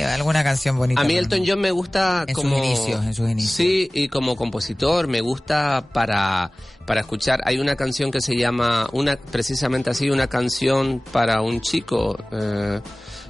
alguna canción bonita. A mí Elton no. John me gusta En sus como... inicios, en sus inicios. Sí, y como compositor me gusta para, para escuchar. Hay una canción que se llama, una precisamente así, una canción para un chico, eh,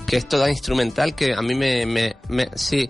que es toda instrumental, que a mí me... me, me- sí,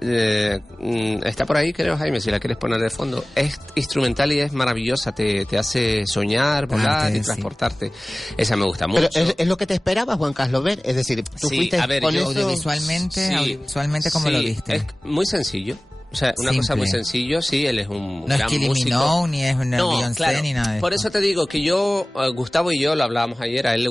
eh, mm, está por ahí, creo, Jaime, si la quieres poner de fondo. Es instrumental y es maravillosa, te, te hace soñar, volar Arte, y sí. transportarte. Esa me gusta mucho. Pero es, es lo que te esperaba, Juan Carlos, ver. Es decir, tú Sí, fuiste a ver, con yo- eso... Audiovisualmente, Sí, audiovisualmente, ¿cómo lo sí, viste? Es muy sencillo. O sea, una cosa Simple. muy sencillo, sí, él es un No es gran Kylie músico. Minogue, ni es una No, Beyoncé, claro. ni nada de Por esto. eso te digo que yo, eh, Gustavo y yo lo hablábamos ayer, a él le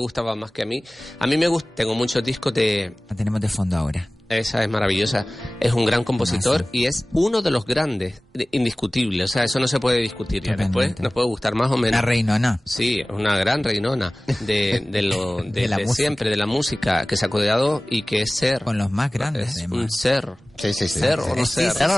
gustaba más que a mí. A mí me gusta, tengo muchos discos de... Lo tenemos de fondo ahora. Esa es maravillosa. Es un gran compositor y es uno de los grandes, de- indiscutible. O sea, eso no se puede discutir. Ya después nos puede gustar más o menos. La reinona. Sí, una gran reinona de, de lo de, De la de música. siempre, de la música que se ha codeado y que es ser. Con los más grandes. Es un ser. Sí, sí, sí. Ser o no Sí, ser. ser,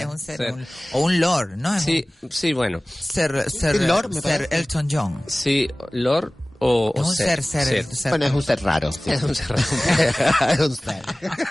es un ser, un- o un lord, ¿no? Es Sí, sí, bueno. Ser, Lord, me ser. Elton John. Sí, Lord o, Es o un ser, ser, ser. Bueno, es un ser raro. sí. Es un ser raro. es un ser.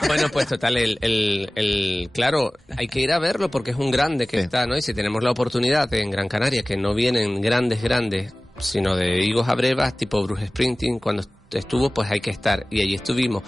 Bueno, pues total, el, el, el- claro, hay que ir a verlo porque es un grande que está, ¿no? Y si tenemos la oportunidad en Gran Canaria, que no vienen grandes, grandes, sino de higos a brevas, tipo Bruce Sprinting, cuando estuvo, pues hay que estar. Y allí estuvimos.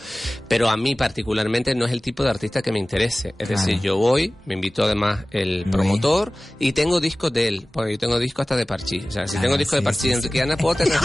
Pero a mí particularmente no es el tipo de artista que me interese. Es Claro. decir, yo voy, me invitó además el Luis. promotor y tengo discos de él, porque yo tengo discos hasta de Parchís. O sea, si tengo discos sí, de Parchís sí, de sí. Enrique Ana, puedo tener,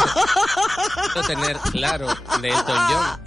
puedo tener, claro, de Elton John.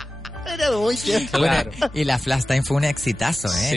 Era muy cierto. Claro. Bueno, y la Flash Time fue un exitazo, ¿eh?